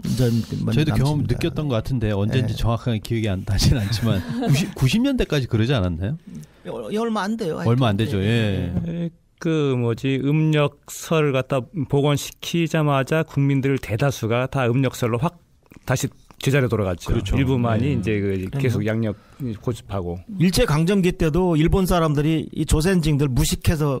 저희도 경험 느꼈던 것 같은데 언제인지 예. 정확하게 기억이 안 나진 않지만 90, 90 년대까지 그러지 않았나요? 얼마 안 돼요. 얼마 안 되죠. 예. 에, 그 뭐지 음력설을 갖다 복원시키자마자 국민들 대다수가 다 음력설로 확 다시 제자리에 돌아갔죠. 그렇죠. 일부만이 네. 이제 그 계속 양력 고집하고 일제 강점기 때도 일본 사람들이 이 조센징들 무식해서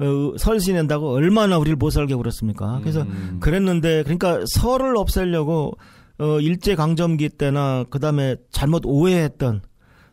어, 설 지낸다고 얼마나 우리를 못 살게 그랬습니까? 그래서 음. 그랬는데 그러니까 설을 없애려고 어 일제 강점기 때나 그다음에 잘못 오해했던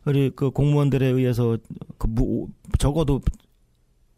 우리 그 공무원들에 의해서 그 무, 적어도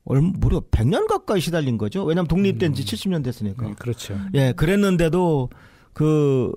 얼 무려 100년 가까이 시달린 거죠. 왜냐하면 독립된 지 70년 됐으니까. 음, 그렇죠. 예, 그랬는데도 그,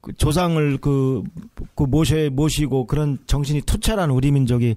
그 조상을 그, 그 모셔 모시고 그런 정신이 투철한 우리 민족이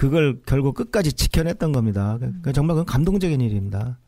그걸 결국 끝까지 지켜냈던 겁니다. 그 정말 그건 감동적인 일입니다.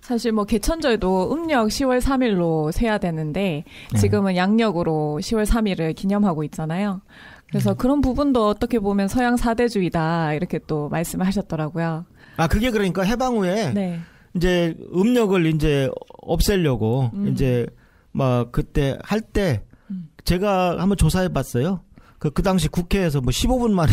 사실 뭐 개천절도 음력 10월 3일로 세야 되는데 네. 지금은 양력으로 10월 3일을 기념하고 있잖아요. 그래서 그런 부분도 어떻게 보면 서양 사대주의다 이렇게 또 말씀하셨더라고요. 아, 그게 그러니까 해방 후에 네. 이제 음력을 이제 없애려고 음. 이제 막 그때 할때 음. 제가 한번 조사해 봤어요. 그, 그 당시 국회에서 뭐 15분 만에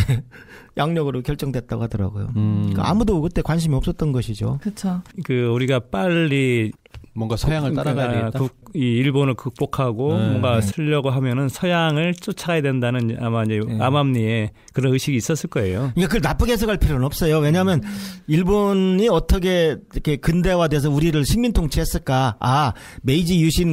양력으로 결정됐다고 하더라고요. 음. 그러니까 아무도 그때 관심이 없었던 것이죠. 그렇죠. 그 우리가 빨리 뭔가 서양을 따라가야 그러니까 되겠다. 국- 이 일본을 극복하고 네. 뭔가 네. 쓰려고 하면은 서양을 쫓아야 된다는 아마 이제 네. 암암리에 그런 의식이 있었을 거예요. 그러니까 그걸 나쁘게 해석할 필요는 없어요. 왜냐하면 일본이 어떻게 이렇게 근대화돼서 우리를 식민 통치했을까? 아 메이지 유신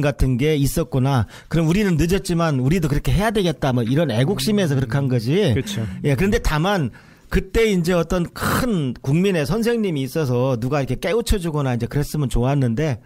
같은 게 있었구나. 그럼 우리는 늦었지만 우리도 그렇게 해야 되겠다. 뭐 이런 애국심에서 그렇게 한 거지. 그렇죠. 예, 그런데 다만 그때 이제 어떤 큰 국민의 선생님이 있어서 누가 이렇게 깨우쳐 주거나 이제 그랬으면 좋았는데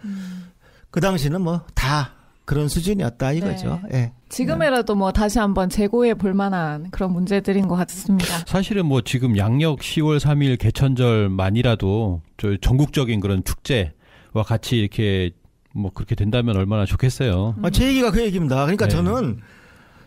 그 당시는 뭐 다 그런 수준이었다 이거죠. 예. 지금이라도 뭐 다시 한번 재고해 볼 만한 그런 문제들인 것 같습니다. 사실은 뭐 지금 양력 10월 3일 개천절만이라도 저 전국적인 그런 축제와 같이 이렇게 뭐 그렇게 된다면 얼마나 좋겠어요. 아, 제 얘기가 그 얘기입니다. 그러니까 네. 저는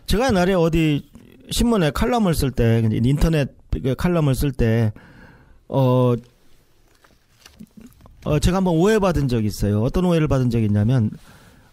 제가 옛날에 어디 신문에 칼럼을 쓸 때, 인터넷 그 칼럼을 쓸 때, 어, 어, 제가 한번 오해받은 적이 있어요. 어떤 오해를 받은 적이 있냐면,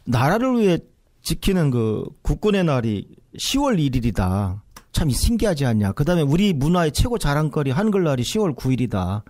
나라를 위해 지키는 그 국군의 날이 10월 1일이다. 참 신기하지 않냐. 그 다음에 우리 문화의 최고 자랑거리 한글날이 10월 9일이다.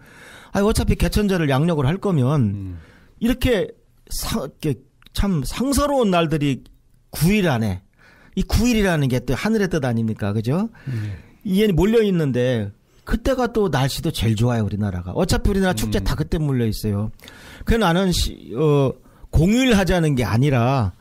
아니, 어차피 개천절을 양력을 할 거면, 음. 이렇게 사, 이렇게 참 상서로운 날들이 9일 안에 이 9일이라는 게 또 하늘의 뜻 아닙니까? 그죠? 이에 몰려 있는데 그때가 또 날씨도 제일 좋아요, 우리나라가. 어차피 우리나라 축제 다 그때 몰려 있어요. 그 나는 시, 어, 공휴일 하자는 게 아니라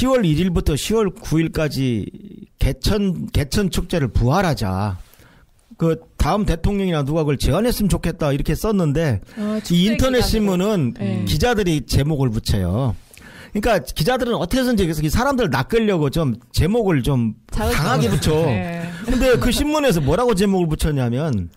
10월 1일부터 10월 9일까지 개천 개천 축제를 부활하자. 그 다음 대통령이나 누가 그걸 제안했으면 좋겠다 이렇게 썼는데 어, 이 인터넷 신문은 네. 기자들이 제목을 붙여요. 그러니까 기자들은 어떻게 해서든지 이 사람들 낚으려고 좀 제목을 좀 강하게 붙여. 네. 근데 그 신문에서 뭐라고 제목을 붙였냐면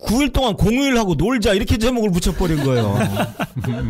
9일 동안 공휴일하고 놀자 이렇게 제목을 붙여버린 거예요.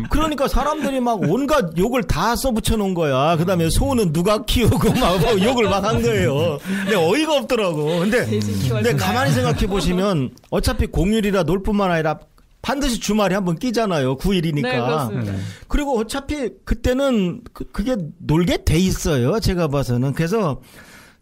그러니까 사람들이 막 온갖 욕을 다 써붙여 놓은 거야. 그 다음에 소는 누가 키우고 막, 막 욕을 막 한 거예요. 근데 어이가 없더라고. 근데? 근데 가만히 생각해 보시면 어차피 공휴일이라 놀 뿐만 아니라 반드시 주말에 한번 끼잖아요. 9일이니까. 네, 그렇습니다. 그리고 어차피 그때는 그, 게 놀게 돼 있어요. 제가 봐서는. 그래서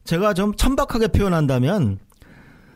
제가 좀 천박하게 표현한다면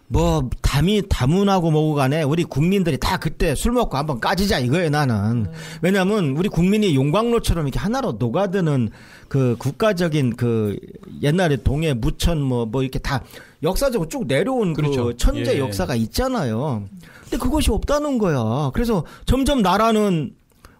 뭐 담이 다문하고 뭐고 간에 우리 국민들이 다 그때 술 먹고 한번 까지자 이거예요 나는 왜냐하면 우리 국민이 용광로처럼 이렇게 하나로 녹아드는 그 국가적인 그 옛날에 동해 무천 뭐뭐 이렇게 다 역사적으로 쭉 내려온 그 그렇죠. 천재 예. 역사가 있잖아요 근데 그것이 없다는 거야 그래서 점점 나라는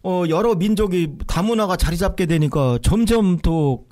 어 여러 민족이 다문화가 자리 잡게 되니까 점점 또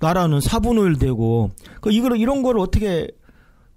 나라는 사분오일되고 그 이걸 이런 걸 어떻게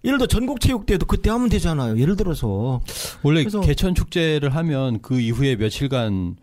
예를 들어 전국 체육대회도 그때 하면 되잖아요. 예를 들어서 원래 개천 축제를 하면 그 이후에 며칠간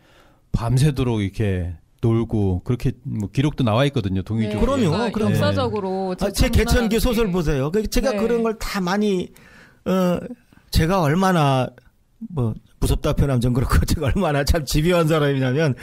밤새도록 이렇게 놀고 그렇게 뭐 기록도 나와 있거든요. 동의적으로. 그럼요. 그러니까 그럼요. 역사적으로 아, 제 개천기 소설 게- 보세요. 그 제가 네. 그런 걸 다 많이 어 제가 얼마나 뭐 무섭다 표현하면 좀 그렇고 제가 얼마나 참 집요한 사람이냐면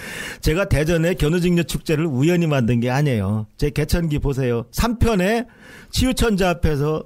제가 대전에 견우직녀 축제를 우연히 만든 게 아니에요. 제 개천기 보세요. 3편에 치유천자 앞에서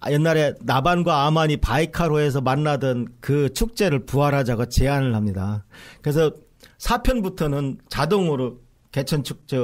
아, 옛날에 나반과 아만이 바이카로에서 만나던 그 축제를 부활하자고 제안을 합니다. 그래서 4편부터는 자동으로 개천 축제,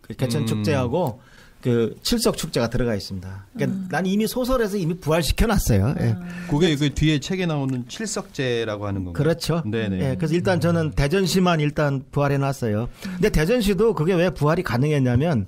그 개천 음. 축제하고 그 칠석 축제가 들어가 있습니다. 그러니까 음. 난 이미 소설에서 이미 부활시켜 놨어요. 예. 그게 그 뒤에 책에 나오는 칠석제라고 하는 건가요? 그렇죠. 네네. 예, 그래서 일단 저는 대전시만 일단 부활해 놨어요. 근데 대전시도 그게 왜 부활이 가능했냐면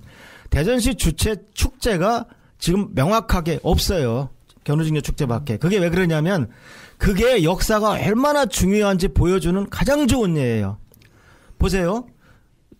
대전시 주최 축제가 지금 명확하게 없어요. 견우직녀 축제밖에. 그게 왜 그러냐면 그게 역사가 얼마나 중요한지 보여주는 가장 좋은 예예요. 보세요.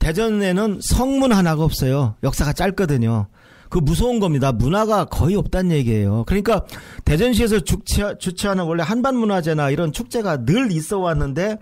대전에는 성문 하나가 없어요. 역사가 짧거든요. 그 무서운 겁니다. 문화가 거의 없다는 얘기예요. 그러니까 대전시에서 주최, 주최하는 원래 한반문화제나 이런 축제가 늘 있어 왔는데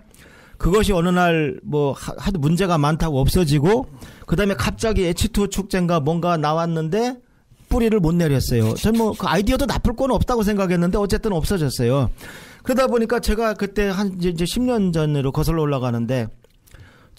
그것이 어느 날 뭐 하도 문제가 많다고 없어지고 그다음에 갑자기 H2 축제인가 뭔가 나왔는데 뿌리를 못 내렸어요. 전 뭐 그 아이디어도 나쁠 건 없다고 생각했는데 어쨌든 없어졌어요. 그러다 보니까 제가 그때 한 이제 이제 10년 전으로 거슬러 올라가는데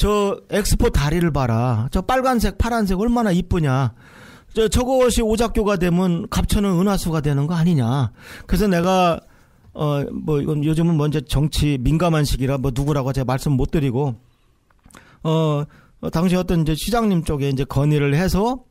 저 엑스포 다리를 봐라. 저 빨간색, 파란색 얼마나 이쁘냐. 저 저것이 오작교가 되면 갑천은 은하수가 되는 거 아니냐. 그래서 내가 어 뭐 이건 요즘은 먼저 정치 민감한 시기라 뭐 누구라고 제가 말씀 못 드리고 어, 어 당시 어떤 이제 시장님 쪽에 이제 건의를 해서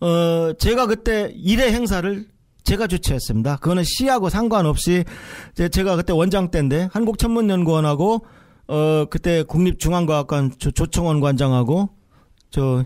어 제가 그때 일회 행사를 제가 주최했습니다. 그거는 시하고 상관없이 제- 제가 그때 원장 때인데 한국천문연구원하고 어 그때 국립중앙과학관 조, 조청원 관장하고 저어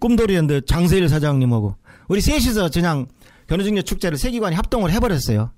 꿈돌이랜드 장세일 사장님하고 우리 셋이서 그냥 견우직녀 축제를 세 기관이 합동을 해버렸어요.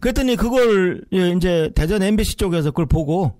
그랬더니 그걸 예, 이제 대전 MBC 쪽에서 그걸 보고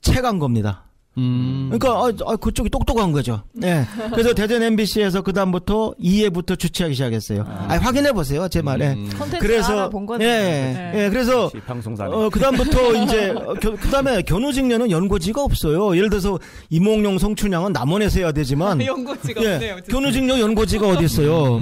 채간 겁니다. 음. 그러니까 아, 아, 그쪽이 똑똑한 거죠. 네. 그래서 대전 MBC에서 그 다음부터 2회부터 주최하기 시작했어요. 아, 확인해 보세요, 제 말에. 음. 콘텐츠 그래서. 예, 네. 예, 그래서 역시 방송사네. 어, 그 다음부터 이제, 어, 겨, 그다음에 견우직녀는 연고지가 없어요. 예를 들어서 이몽룡, 송춘향은 남원에서 해야 되지만, 연고지가 예, 없네요. 견우직녀 연고지가 어디 있어요.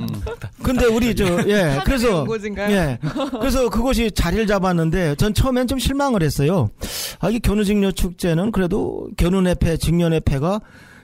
근데 우리 저, 예, 그래서, 연고지인가요? 예, 그래서 그것이 자리를 잡았는데, 전 처음엔 좀 실망을 했어요. 아, 이게 견우직녀 축제는 그래도 견 운의 패, 직년의 패가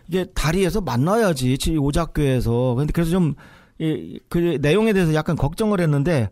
이게 다리에서 만나야지, 지- 오작교에서. 근데 그래서 좀, 이, 그 내용에 대해서 약간 걱정을 했는데,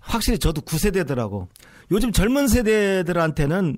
확실히 저도 구세대더라고. 요즘 젊은 세대들한테는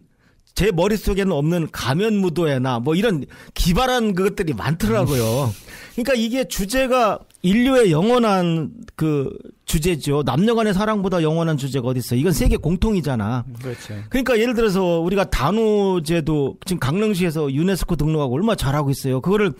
제 머릿속에는 없는 가면 무도회나 뭐 이런 기발한 그것들이 많더라고요. 그러니까 이게 주제가 인류의 영원한 그 주제죠. 남녀 간의 사랑보다 영원한 주제가 어디 있어. 이건 세계 공통이잖아. 그렇죠. 그러니까 예를 들어서 우리가 단오제도 지금 강릉시에서 유네스코 등록하고 얼마 나 잘하고 있어요. 그거를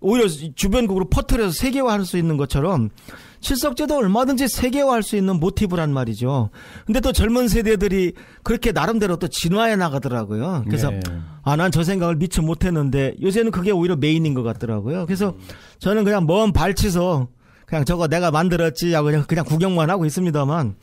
오히려 주변국으로 퍼뜨려서 세계화할 수 있는 것처럼 칠석제도 얼마든지 세계화할 수 있는 모티브란 말이죠. 근데 또 젊은 세대들이 그렇게 나름대로 또 진화해 나가더라고요. 그래서 네. 아, 난 저 생각을 미처 못 했는데 요새는 그게 오히려 main인 것 같더라고요. 그래서 저는 그냥 먼 발치서 그냥 저거 내가 만들었지 하고 그냥, 그냥 구경만 하고 있습니다만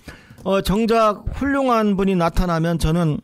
어, 정작 훌륭한 분이 나타나면 저는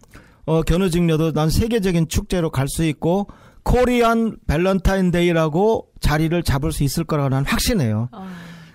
어, 견우직녀도 난 세계적인 축제로 갈 수 있고 Korean 밸런타인데이라고 자리를 잡을 수 있을 거라고 난 확신해요. 아.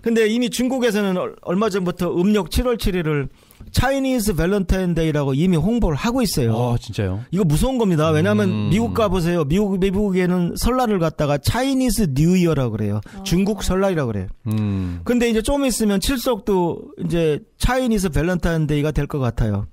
근데 이미 중국에서는 얼- 얼마 전부터 음력 7월 7일을 Chinese 밸런타인데이라고 이미 홍보를 하고 있어요. 아 진짜요? 이거 무서운 겁니다. 왜냐하면 음. 미국 가보세요. 미국 미국에는 설날을 갖다가 Chinese New Year라고 그래요. 중국 설날이라고 그래요. 음. 근데 이제 좀 있으면 칠석도 이제 Chinese 밸런타인데이가 될 것 같아요.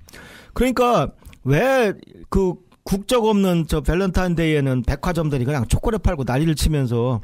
그러니까 왜 그 국적 없는 저 밸런타인데이에는 백화점들이 그냥 초콜릿 팔고 난리를 치면서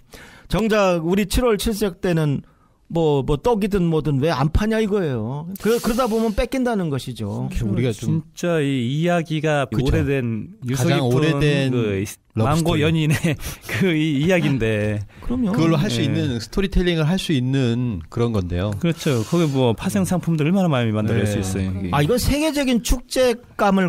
정작 우리 7월 7석 때는 뭐, 뭐, 떡이든 뭐든 왜 안 파냐 이거예요. 그, 그러다 보면 뺏긴다는 것이죠. 이렇게 우리가 좀 진짜 이 이야기가 그쵸. 오래된 유서 가장 깊은 오래된 그 망고. 연인의 그 이 이야기인데 그럼요. 그걸로 할수 예. 있는 스토리텔링을 할 수 있는 그런 건데요. 그렇죠. 거기 뭐 파생 상품들 얼마나 많이 만들어낼 네. 수 있어요. 이게. 아, 이건 세계적인 축제감을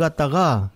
갖다가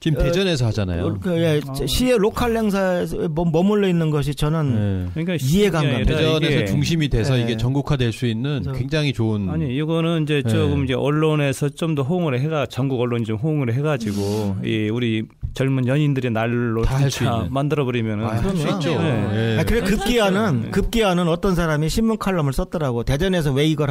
지금 어, 대전에서 하잖아요. 그, 예, 아. 시의 local 행사에서 머- 머물러 있는 것이 저는 네. 그러니까 이해가 안 갑니다. 대전에서 이게 중심이 돼서 네. 이게 전국화될 수 있는 그래서- 굉장히 좋은 아니 이거는 이제 네. 조금 이제 언론에서 좀 더 호응을 해가 전국 언론이 좀 호응을 해가지고 이 우리 젊은 연인들의 날로 다할수 진짜 있는. 만들어 버리면은 아, 할수 그럼요. 있죠. 네. 예. 아, 그래 급기야는 네. 급기야는 어떤 사람이 신문 칼럼을 썼더라고. 대전에서 왜 이걸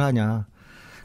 하냐.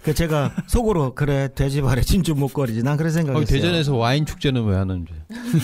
그 제가 속으로 그래 돼지발에 진주 목걸이지. 난 그런 생각했어요. 대전에서 와인 축제는 왜 하는지.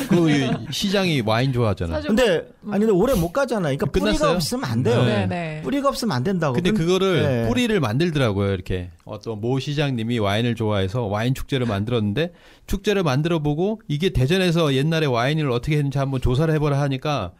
그 이- 시장이 와인 좋아하잖아요. 사실 근데 아니 근데 오래 못 가잖아요. 그러니까 뿌리가 끝났어요? 없으면 안 돼요. 네. 네, 네. 뿌리가 없으면 안 된다고. 근데 근- 그거를 네. 뿌리를 만들더라고요. 이렇게 어떤 모 시장님이 와인을 좋아해서 와인 축제를 만들었는데 축제를 만들어 보고 이게 대전에서 옛날에 와인을 어떻게 했는지 한번 조사를 해보라 하니까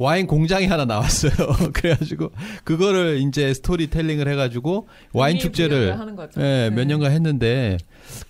와인 공장이 하나 나왔어요. 그래가지고 그거를 이제 스토리텔링을 해가지고 와인 축제를. 예, 네. 몇 년간 했는데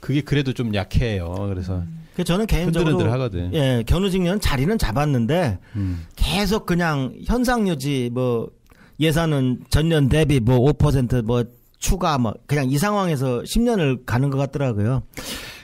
그게 그래도 좀 약해요. 그래서 그 저는 개인적으로 흔들흔들 하거든. 예, 견우직녀는 자리는 잡았는데 음. 계속 그냥 현상 유지 뭐 예산은 전년 대비 뭐 5%뭐 추가 뭐 그냥 이 상황에서 10년을 가는 것 같더라고요.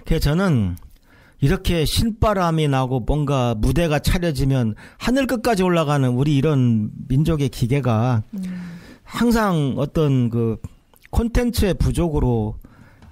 그래서 저는 이렇게 신바람이 나고 뭔가 무대가 차려지면 하늘 끝까지 올라가는 우리 이런 민족의 기계가 항상 어떤 그 콘텐츠의 부족으로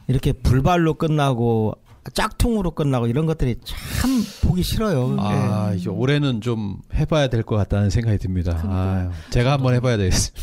이렇게 불발로 끝나고 짝퉁으로 끝나고 이런 것들이 참 보기 싫어요. 아, 이제 올해는 좀 해봐야 될 것 같다는 생각이 듭니다. 아유, 제가 한번 해봐야 되겠습니다.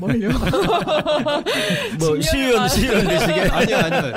뭘요? 뭐 시의원 시의원 되시게 아니요, 아니요.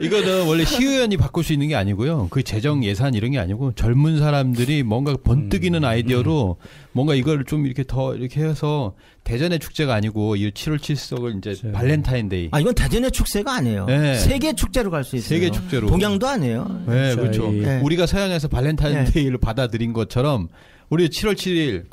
이거는 원래 시의원이 바꿀 수 있는 게 아니고요. 그 재정 예산 이런 게 아니고 젊은 사람들이 뭔가 번뜩이는 아이디어로 뭔가 이걸 좀 이렇게 더 이렇게 해서 대전의 축제가 아니고 이 7월 7석을 이제 그렇죠. 발렌타인데이 아 이건 대전의 축제가 아니에요. 네. 세계 축제로 갈 수 있어요. 세계 축제로 동양도 아니에요. 네, 그렇죠. 그렇죠. 이- 네. 우리가 서양에서 발렌타인데이를 받아들인 것처럼 우리 7월 7일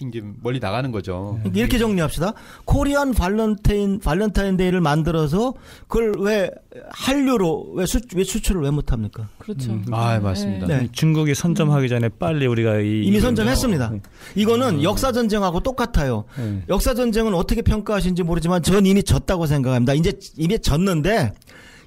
이제 멀리 나가는 거죠. 이렇게 정리합시다. Korean Valentine 발렌타인데이를 만들어서 그걸 왜 한류로 왜, 수, 왜 수출을 왜 못합니까? 그렇죠. 음. 아, 맞습니다. 네. 중국이 선점하기 전에 빨리 우리가 이 이미 이걸- 선점했습니다. 네. 이거는 역사 전쟁하고 똑같아요. 네. 역사 전쟁은 어떻게 평가하시는지 모르지만 전 이미 졌다고 생각합니다. 이제 이미 졌는데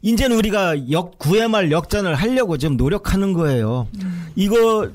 이제는 우리가 역 구회 말 역전을 하려고 지금 노력하는 거예요. 이거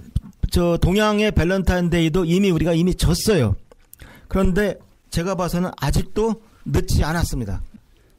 저 동양의 밸런타인데이도 이미 우리가 이미 졌어요. 그런데 제가 봐서는 아직도 늦지 않았습니다.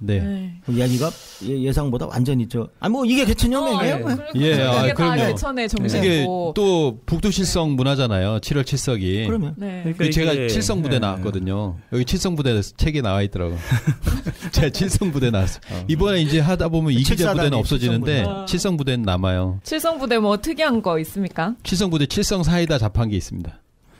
네. 네. 이야기가 예- 예상보다 완전히 저. 아 뭐 이게 개천연맹이에요. 어, 그러니까 예, 아, 그럼요. 개천의 이게 정신이고. 또 북두칠성 문화잖아요. 7월 7석이. 그러면 네. 그러니까 그 제가 이게- 칠성 부대 네. 나왔거든요. 여기 칠성 부대 책에 나와 있더라고. 제가 칠성 부대 나왔어. 어. 이번에 이제 하다 보면 이기자 부대는 없어지는데 칠성 부대. 칠성 부대는 남아요. 칠성 부대 뭐 특이한 거 있습니까? 칠성 부대 칠성 사이다 자판기 있습니다.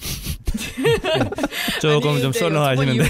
조금 아니, 좀 썰렁하시는데.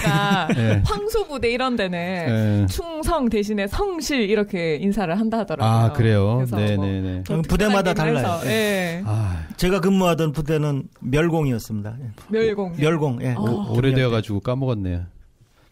네. 황소부대 이런 데는 네. 충성 대신에 성실 이렇게 인사를 한다 하더라고요. 아 그래요. 그래서 뭐 네네네. 더 부대마다 달라요. 예. 아 제가 근무하던 부대는 멸공이었습니다. 예. 멸공. 멸공. 예. 어. 오- 오래되어가지고 까먹었네요.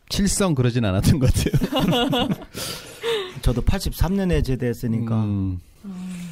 칠성 그러진 않았던 것 같아요. 저도 83년에 제대했으니까 음,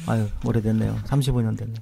아유 오래됐네요. 35년 됐네.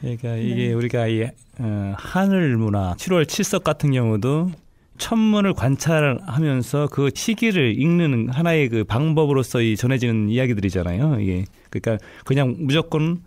그러니까 네. 이게 우리가 이 어, 하늘 문화 7월 7석 같은 경우도 천문을 관찰하면서 그 시기를 읽는 하나의 그 방법으로서 이 전해지는 이야기들이잖아요. 이게 그러니까 그냥 무조건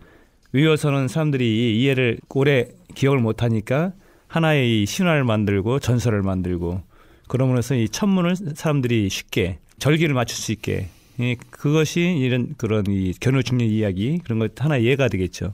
외워서는 사람들이 이해를 오래 기억을 못 하니까 하나의 이 신화를 만들고 전설을 만들고 그러면서 이 천문을 사람들이 쉽게 절기를 맞출 수 있게 예, 그것이 이런 그런 이 견우 중년 이야기 그런 것 하나 이해가 되겠죠.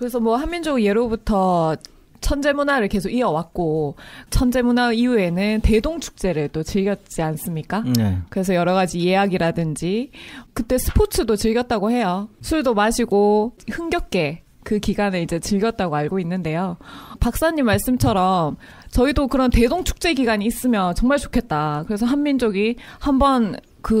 그래서 뭐 한민족 예로부터 천재 문화를 계속 이어왔고 천재 문화 이후에는 대동 축제를 또 즐겼지 않습니까? 네. 그래서 여러 가지 예약이라든지 그때 스포츠도 즐겼다고 해요. 술도 마시고 흥겹게 그 기간을 이제 즐겼다고 알고 있는데요. 박사님 말씀처럼 저희도 그런 대동 축제 기간이 있으면 정말 좋겠다. 그래서 한민족이 한번 그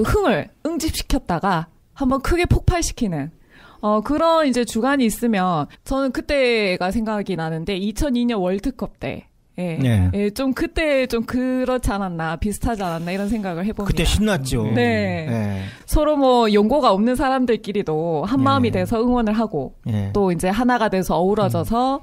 흥을 응집시켰다가 한번 크게 폭발시키는 어, 그런 이제 주간이 있으면 저는 그때가 생각이 나는데 2002년 월드컵 때. 예. 네. 예, 좀 그때 좀 그렇지 않았나, 비슷하지 않았나 이런 생각을 해봅니다. 그때 신났죠. 네. 네. 서로 뭐 연고가 없는 사람들끼리도 한 마음이 네. 돼서 응원을 하고 네. 또 이제 하나가 돼서 어우러져서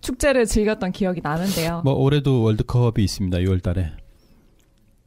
축제를 즐겼던 기억이 나는데요. 뭐 올해도 월드컵이 있습니다. 6월 달에.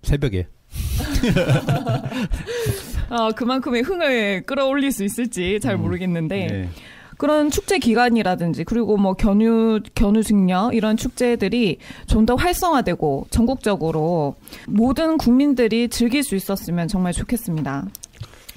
새벽에. 어, 그만큼의 흥을 끌어올릴 수 있을지 잘 모르겠는데 네. 그런 축제 기간이라든지 그리고 뭐 견유 견우직녀 이런 축제들이 좀 더 활성화되고 전국적으로 모든 국민들이 즐길 수 있었으면 정말 좋겠습니다.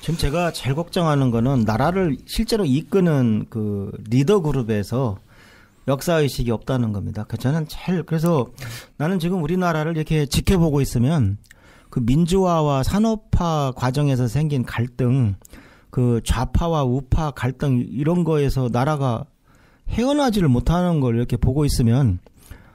지금 제가 제일 걱정하는 거는 나라를 실제로 이끄는 그 리더 그룹에서 역사 의식이 없다는 겁니다. 그 저는 제일 그래서 나는 지금 우리나라를 이렇게 지켜보고 있으면 그 민주화와 산업화 과정에서 생긴 갈등, 그 좌파와 우파 갈등 이런 거에서 나라가 헤어나지를 못하는 걸 이렇게 보고 있으면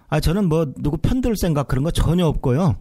아 저는 뭐 누구 편들 생각 그런 거 전혀 없고요.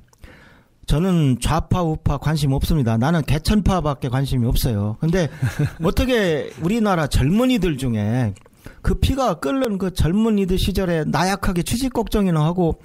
저는 좌파 우파 관심 없습니다. 나는 개천파밖에 관심이 없어요. 근데 어떻게 우리나라 젊은이들 중에 그 피가 끓는 그 젊은이들 시절에 나약하게 취직 걱정이나 하고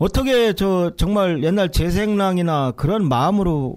어떻게 저 정말 옛날 재생랑이나 그런 마음으로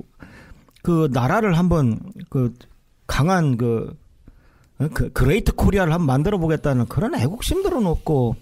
그 나라를 한번 그 강한 그, 어, 그 Great Korea를 한번 만들어 보겠다는 그런 애국심들은 없고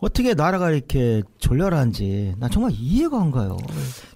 어떻게 나라가 이렇게 졸렬한지 나 정말 이해가 안 가요.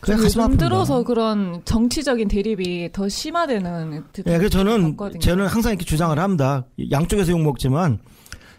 그래 가슴 요즘 아픕니다. 들어서 그런 정치적인 대립이 더 심화되는 듯 예, 그래서 저는 같거든요. 저는 항상 이렇게 주장을 합니다. 양쪽에서 욕 먹지만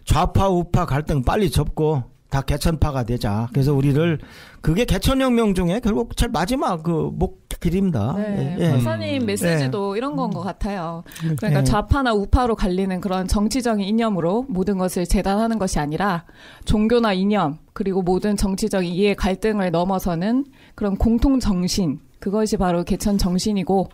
좌파 우파 갈등 빨리 접고 다 개천파가 되자. 그래서 우리를 그게 개천혁명 중에 결국 제일 마지막 그 목길입니다. 네, 예, 예. 박사님 메시지도 이런 건 것 같아요. 그러니까 네. 좌파나 우파로 갈리는 그런 정치적인 이념으로 모든 것을 재단하는 것이 아니라 종교나 이념 그리고 모든 정치적 이해 갈등을 넘어서는 그런 공통 정신 그것이 바로 개천 정신이고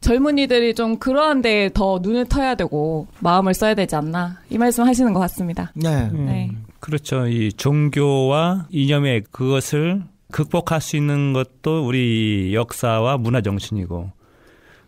젊은이들이 좀 그러한 데에 더 눈을 터야 되고 마음을 써야 되지 않나 이 말씀 하시는 것 같습니다. 네. 네. 그렇죠. 이 종교와 이념의 그것을 극복할 수 있는 것도 우리 역사와 문화 정신이고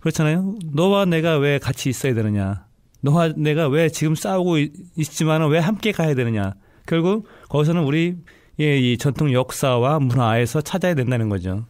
그렇잖아요. 너와 내가 왜 같이 있어야 되느냐? 너와 내가 왜 지금 싸우고 있- 있지만은 왜 함께 가야 되느냐? 결국 거기서는 우리 이 전통 역사와 문화에서 찾아야 된다는 거죠.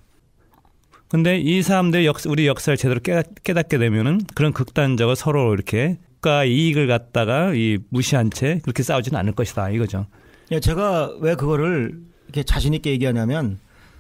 근데 이 사람들 역 우리 역사를 제대로 깨닫, 깨닫 게 되면은 그런 극단적으로 서로 이렇게 국가 이익을 갖다가 이 무시한 채 그렇게 싸우지는 않을 것이다 이거죠. 예, 제가 왜 그거를 이렇게 자신 있게 얘기하냐면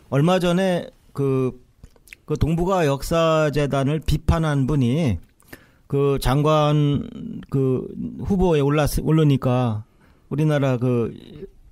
얼마 전에 그, 그 동북아 역사재단을 비판한 분이 그 장관 그 후보에 올랐 올르니까 우리나라 그,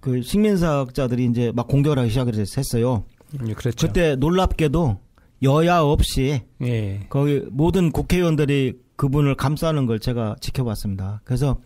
그 식민사학자들이 이제 막 공격을 하기 시작을 했어요. 예, 그렇죠. 그때 놀랍게도 여야 없이 예. 거기 모든 국회의원들이 그분을 감싸는 걸 제가 지켜봤습니다. 그래서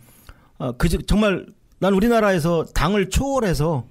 어, 그 즉- 정말 난 우리나라에서 당을 초월해서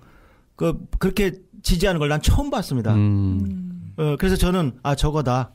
그 그렇게 지지하는 걸 난 처음 봤습니다. 음. 어, 그래서 저는 아 저거다.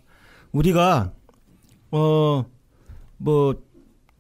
우리가 어 뭐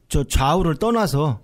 저 좌우를 떠나서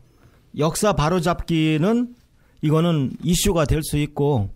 역사 바로잡기는 이거는 이슈가 될 수 있고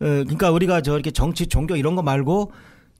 어, 그러니까 우리가 저 이렇게 정치 종교 이런 거 말고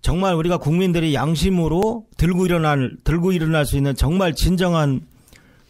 정말 우리가 국민들이 양심으로 들고 일어날 들고 일어날 수 있는 정말 진정한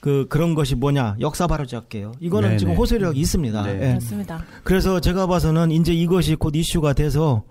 그 그런 것이 뭐냐 역사 바로잡기예요. 이거는 네네. 지금 호소력이 있습니다. 네. 예. 맞습니다. 그래서 제가 봐서는 이제 이것이 곧 이슈가 돼서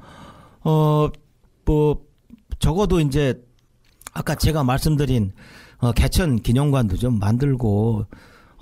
어뭐 적어도 이제 아까 제가 말씀드린 어, 개천 기념관도 좀 만들고 아,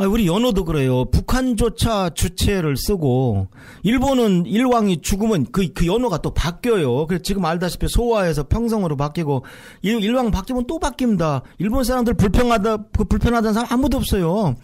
우리 연호도 그래요. 북한조차 주체를 쓰고 일본은 일왕이 죽으면 그, 그 연호가 또 바뀌어요. 그래서 지금 알다시피 소화해서 평성으로 바뀌고 일, 일왕 바뀌면 또 바뀝니다. 일본 사람들 불평하다 그 불편하다는 사람 아무도 없어요.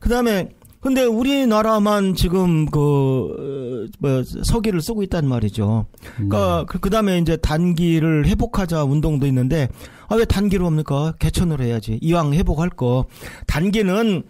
그다음에 근데 우리나라만 지금 그 뭐 서기를 쓰고 있단 말이죠. 그러니까 그 그다음에 이제 단기를 회복하자 운동도 있는데 아 왜 단기로 합니까? 개천으로 해야지. 이왕 회복할 거. 단기는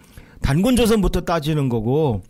단군 조선부터 따지는 거고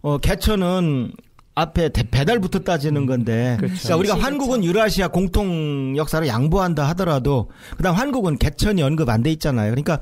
어 개천은 앞에 대- 배달부터 따지는 건데. 그렇죠. 그러니까 우리가 그렇죠. 한국은 유라시아 공통 역사를 양보한다 하더라도 그다음 한국은 개천이 언급 안 돼 있잖아요. 그러니까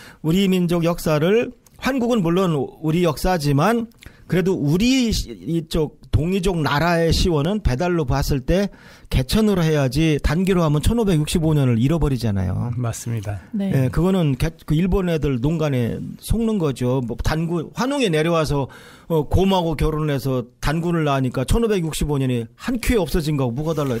우리 민족 역사를 한국은 물론 우리 역사지만 그래도 우리 시- 이쪽 동이족 나라의 시원은 배달로 봤을 때 개천으로 해야지 단기로 하면 1565년을 잃어버리잖아요. 맞습니다. 네. 예, 그거는 개- 그 일본 애들 농간에 속는 거죠. 뭐 단군 환웅에 내려와서 어, 곰하고 결혼해서 단군을 낳으니까 1565년에 한 큐에 없어진 거하고 뭐가 달라요?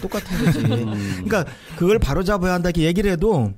똑같은 거지. 그러니까 그걸 바로 잡아야 한다 이렇게 얘기를 해도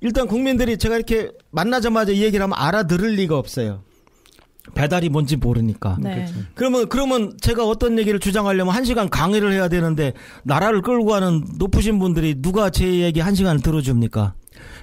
일단 국민들이 제가 이렇게 만나자마자 이 얘기를 하면 알아들을 리가 없어요. 배달이 뭔지 모르니까. 네. 그러면 그러면 제가 어떤 얘기를 주장하려면 한 시간 강의를 해야 되는데 나라를 끌고 가는 높으신 분들이 누가 제 얘기 한 시간을 들어줍니까?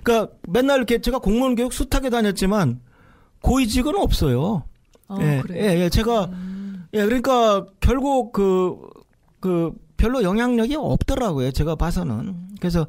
그러니까 맨날 이렇게 제가 공무원 교육 숱하게 다녔지만 고위직은 없어요. 어, 예, 그래요? 예, 예, 제가 예, 그러니까 결국 그, 그 별로 영향력이 없더라고요. 제가 봐서는. 그래서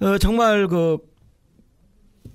어, 정말 그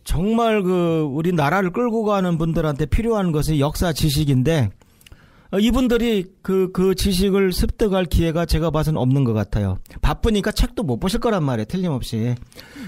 정말 그 우리 나라를 끌고 가는 분들한테 필요한 것이 역사 지식인데 어, 이분들이 그, 그 지식을 습득할 기회가 제가 봐서는 없는 것 같아요. 바쁘니까 책도 못 보실 거란 말이에요. 틀림없이.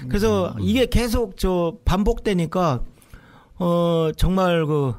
그래서 이게 계속 저 반복되니까 어, 정말 그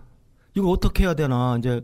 이거 어떻게 해야 되나 이제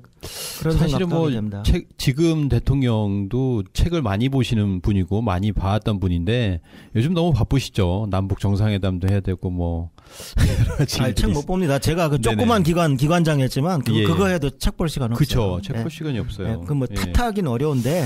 그런 사실은 생각도 뭐. 책, 지금 대통령도 책을 많이 보시는 분이고 많이 봐왔던 분인데 요즘 너무 바쁘시죠. 남북 정상회담도 해야 되고 뭐 책못 봅니다. 제가 그 네네. 조그만 기관 기관장 했지만 그, 예, 예. 그거 해도 책 볼 시간 없어요. 그쵸. 책 예. 볼 시간이 없어요. 그뭐 예. 탓하기는 어려운데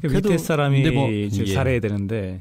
그 그래도- 밑에 사람이 뭐- 지금 예. 살아야 되는데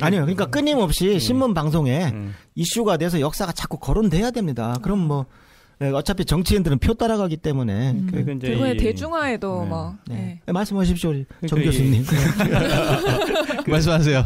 아니요. 그러니까 끊임없이 신문 방송에 음. 이슈가 돼서 역사가 자꾸 거론돼야 됩니다. 그럼 뭐 예, 어차피 정치인들은 표 따라가기 때문에 음. 그- 그러니까 이제 이- 대중화에도 네. 뭐 네. 네. 예, 말씀하십시오, 우리 정 그러니까 이- 교수님. 말씀하세요.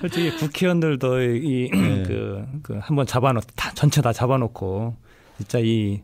솔직히- 국회의원들도 이 네. 그, 그 한번 잡아놓 다 전체 다 잡아놓고 진짜 이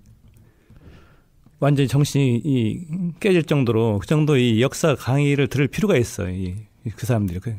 완전히 정신이 이 깨질 정도로 그 정도 이 역사 강의를 들을 필요가 있어요. 이, 이그 사람들이. 그-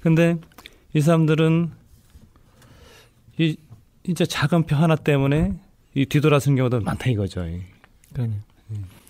근데 이 사람들은 이 진짜 작은 표 하나 때문에 이 뒤돌아서는 경우도 많다 이거죠. 이. 그러니.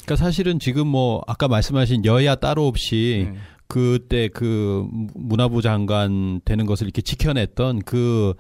그러니까 사실은 지금 뭐 아까 말씀하신 여야 따로 없이 네. 그때 그 문화부 장관 되는 것을 이렇게 지켜냈던 그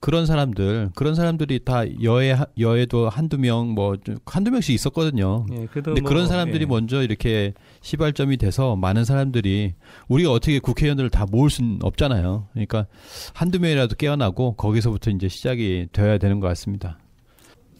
그런 사람들 그런 사람들이 다 여에 여에도 한두 명 뭐 한두 명씩 있었거든요. 예, 근데 뭐, 그런 사람들이 예. 먼저 이렇게 시발점이 돼서 많은 사람들이 우리가 어떻게 국회의원들을 다 모을 수는 없잖아요. 그러니까 한두 명이라도 깨어나고 거기서부터 이제 시작이 되어야 되는 것 같습니다.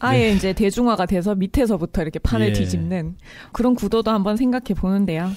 아예 이제 대중화가 돼서 밑에서부터 이렇게 판을 예. 뒤집는 그런 구도도 한번 생각해 보는데요.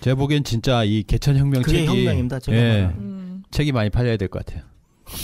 제가 보기엔 진짜 이 개천혁명 책이 혁명입니다. 제가 예. 음. 책이 많이 팔려야 될 것 같아요.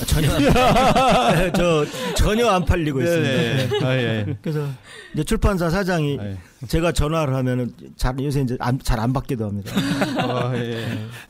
전혀 안- 저 전혀 안 팔리고 있습니다. 아, 예. 그래서 이제 출판사 사장이 아, 예. 제가 전화를 하면은 잘 요새 이제 잘 안 받기도 합니다. 아, 예.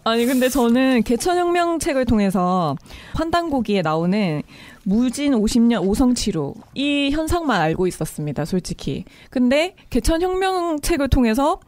아니 근데 저는 개천혁명 책을 통해서 환단고기에 나오는 무진 50년 오성치료 이 현상만 알고 있었습니다, 솔직히. 근데 개천혁명 책을 통해서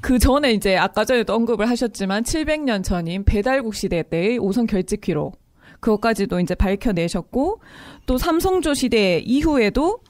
그 전에 이제 아까 전에도 언급을 하셨지만 700년 전인 배달국 시대 때의 오성 결집 기록 그것까지도 이제 밝혀내셨고 또 삼성조 시대 이후에도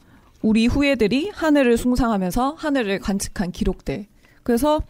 우리 후예들이 하늘을 숭상하면서 하늘을 관측한 기록들. 그래서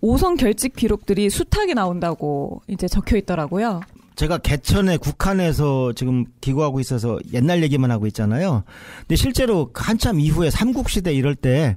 오성 결집 기록들이 숱하게 나온다고 이제 적혀 있더라고요. 제가 개천에 국한에서 지금 기고하고 있어서 옛날 얘기만 하고 있잖아요. 근데 실제로 한참 이후에 삼국시대 이럴 때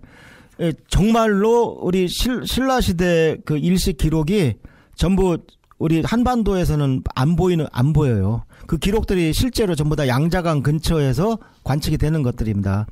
에, 정말로 우리 실, 신라시대 그 일식 기록이 전부 우리 한반도에서는 안 보이는 안 보여요. 그 기록들이 실제로 전부 다 양자강 근처에서 관측이 되는 것들입니다.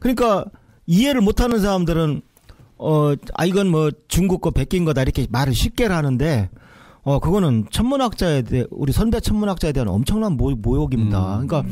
그러니까 이해를 못하는 사람들은 어, 아 이건 뭐 중국 거 베낀 거다 이렇게 말을 쉽게 하는데 어 그거는 천문학자에 대해 우리 선배 천문학자에 대한 엄청난 모, 모욕입니다. 음. 그러니까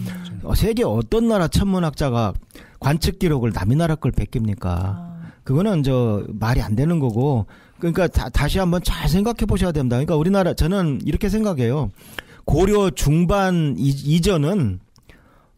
어, 세계 어떤 나라 천문학자가 관측 기록을 남의 나라 걸 베낍니까? 그거는 저 말이 안 되는 거고 그러니까 다, 시 한번 잘 생각해 보셔야 됩니다. 그러니까 우리나라 저는 이렇게 생각해요. 고려 중반 이, 이전은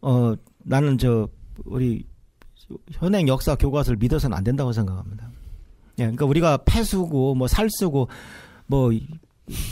어 나는 저 우리 현행 역사 교과서를 믿어서는 안 된다고 생각합니다. 예, 그러니까 우리가 폐수고 뭐 살수고 뭐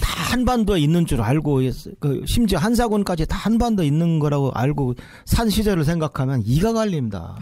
다 한반도에 있는 줄 알고 그 심지어 한사군까지 다 한반도에 있는 거라고 알고 산 시절을 생각하면 이가 갈립니다.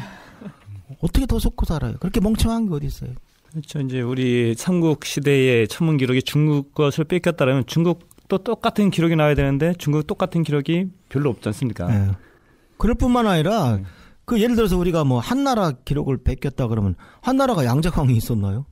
어떻게 더 속고 살아요? 그렇게 멍청한 게 어디 있어요? 그렇죠. 이제 우리 삼국 시대의 천문 기록이 중국 것을 뺏겼다라면 중국 도 똑같은 기록이 나와야 되는데 중국 똑같은 기록이 별로 없지 않습니까? 예. 그럴 뿐만 아니라 그 예를 들어서 우리가 뭐 한나라 기록을 뺏겼다 그러면 한나라가 양자강이 있었나요?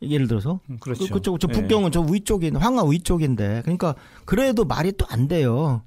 예를 들어서 음, 그렇죠. 그, 쪽저 예. 북경은 저 위쪽인 황하 위쪽인데 그러니까 그래도 말이 또 안 돼요.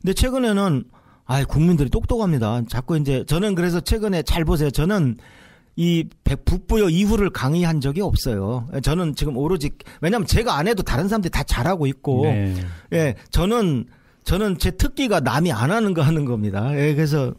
근데 최근에는 아 국민들이 똑똑합니다. 자꾸 이제 저는 그래서 최근에 잘 보세요. 저는 이 백- 북부여 이후를 강의한 적이 없어요. 저는 지금 오로지 왜냐하면 제가 안 해도 다른 사람들이 다 잘하고 있고 네. 예 저는 저는 제 특기가 남이 안 하는 거 하는 겁니다. 예, 그래서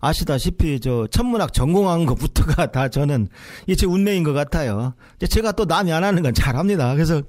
아시다시피 저 천문학 전공한 것부터가 다 저는 이게 제 운명인 것 같아요. 이제 제가 또 남이 안 하는 건 잘합니다. 그래서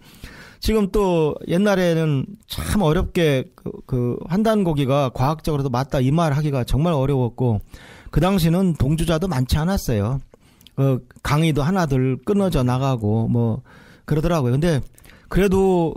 지금 또 옛날에는 참 어렵게 그, 그 환단고기가 과학적으로도 맞다 이 말 하기가 정말 어려웠고 그 당시는 동주자도 많지 않았어요. 그 강의도 하나둘 끊어져 나가고 뭐 그러더라고요. 근데 그래도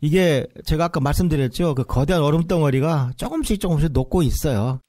이게 제가 아까 말씀드렸죠. 그 거대한 얼음 덩어리가 조금씩 조금씩 녹고 있어요.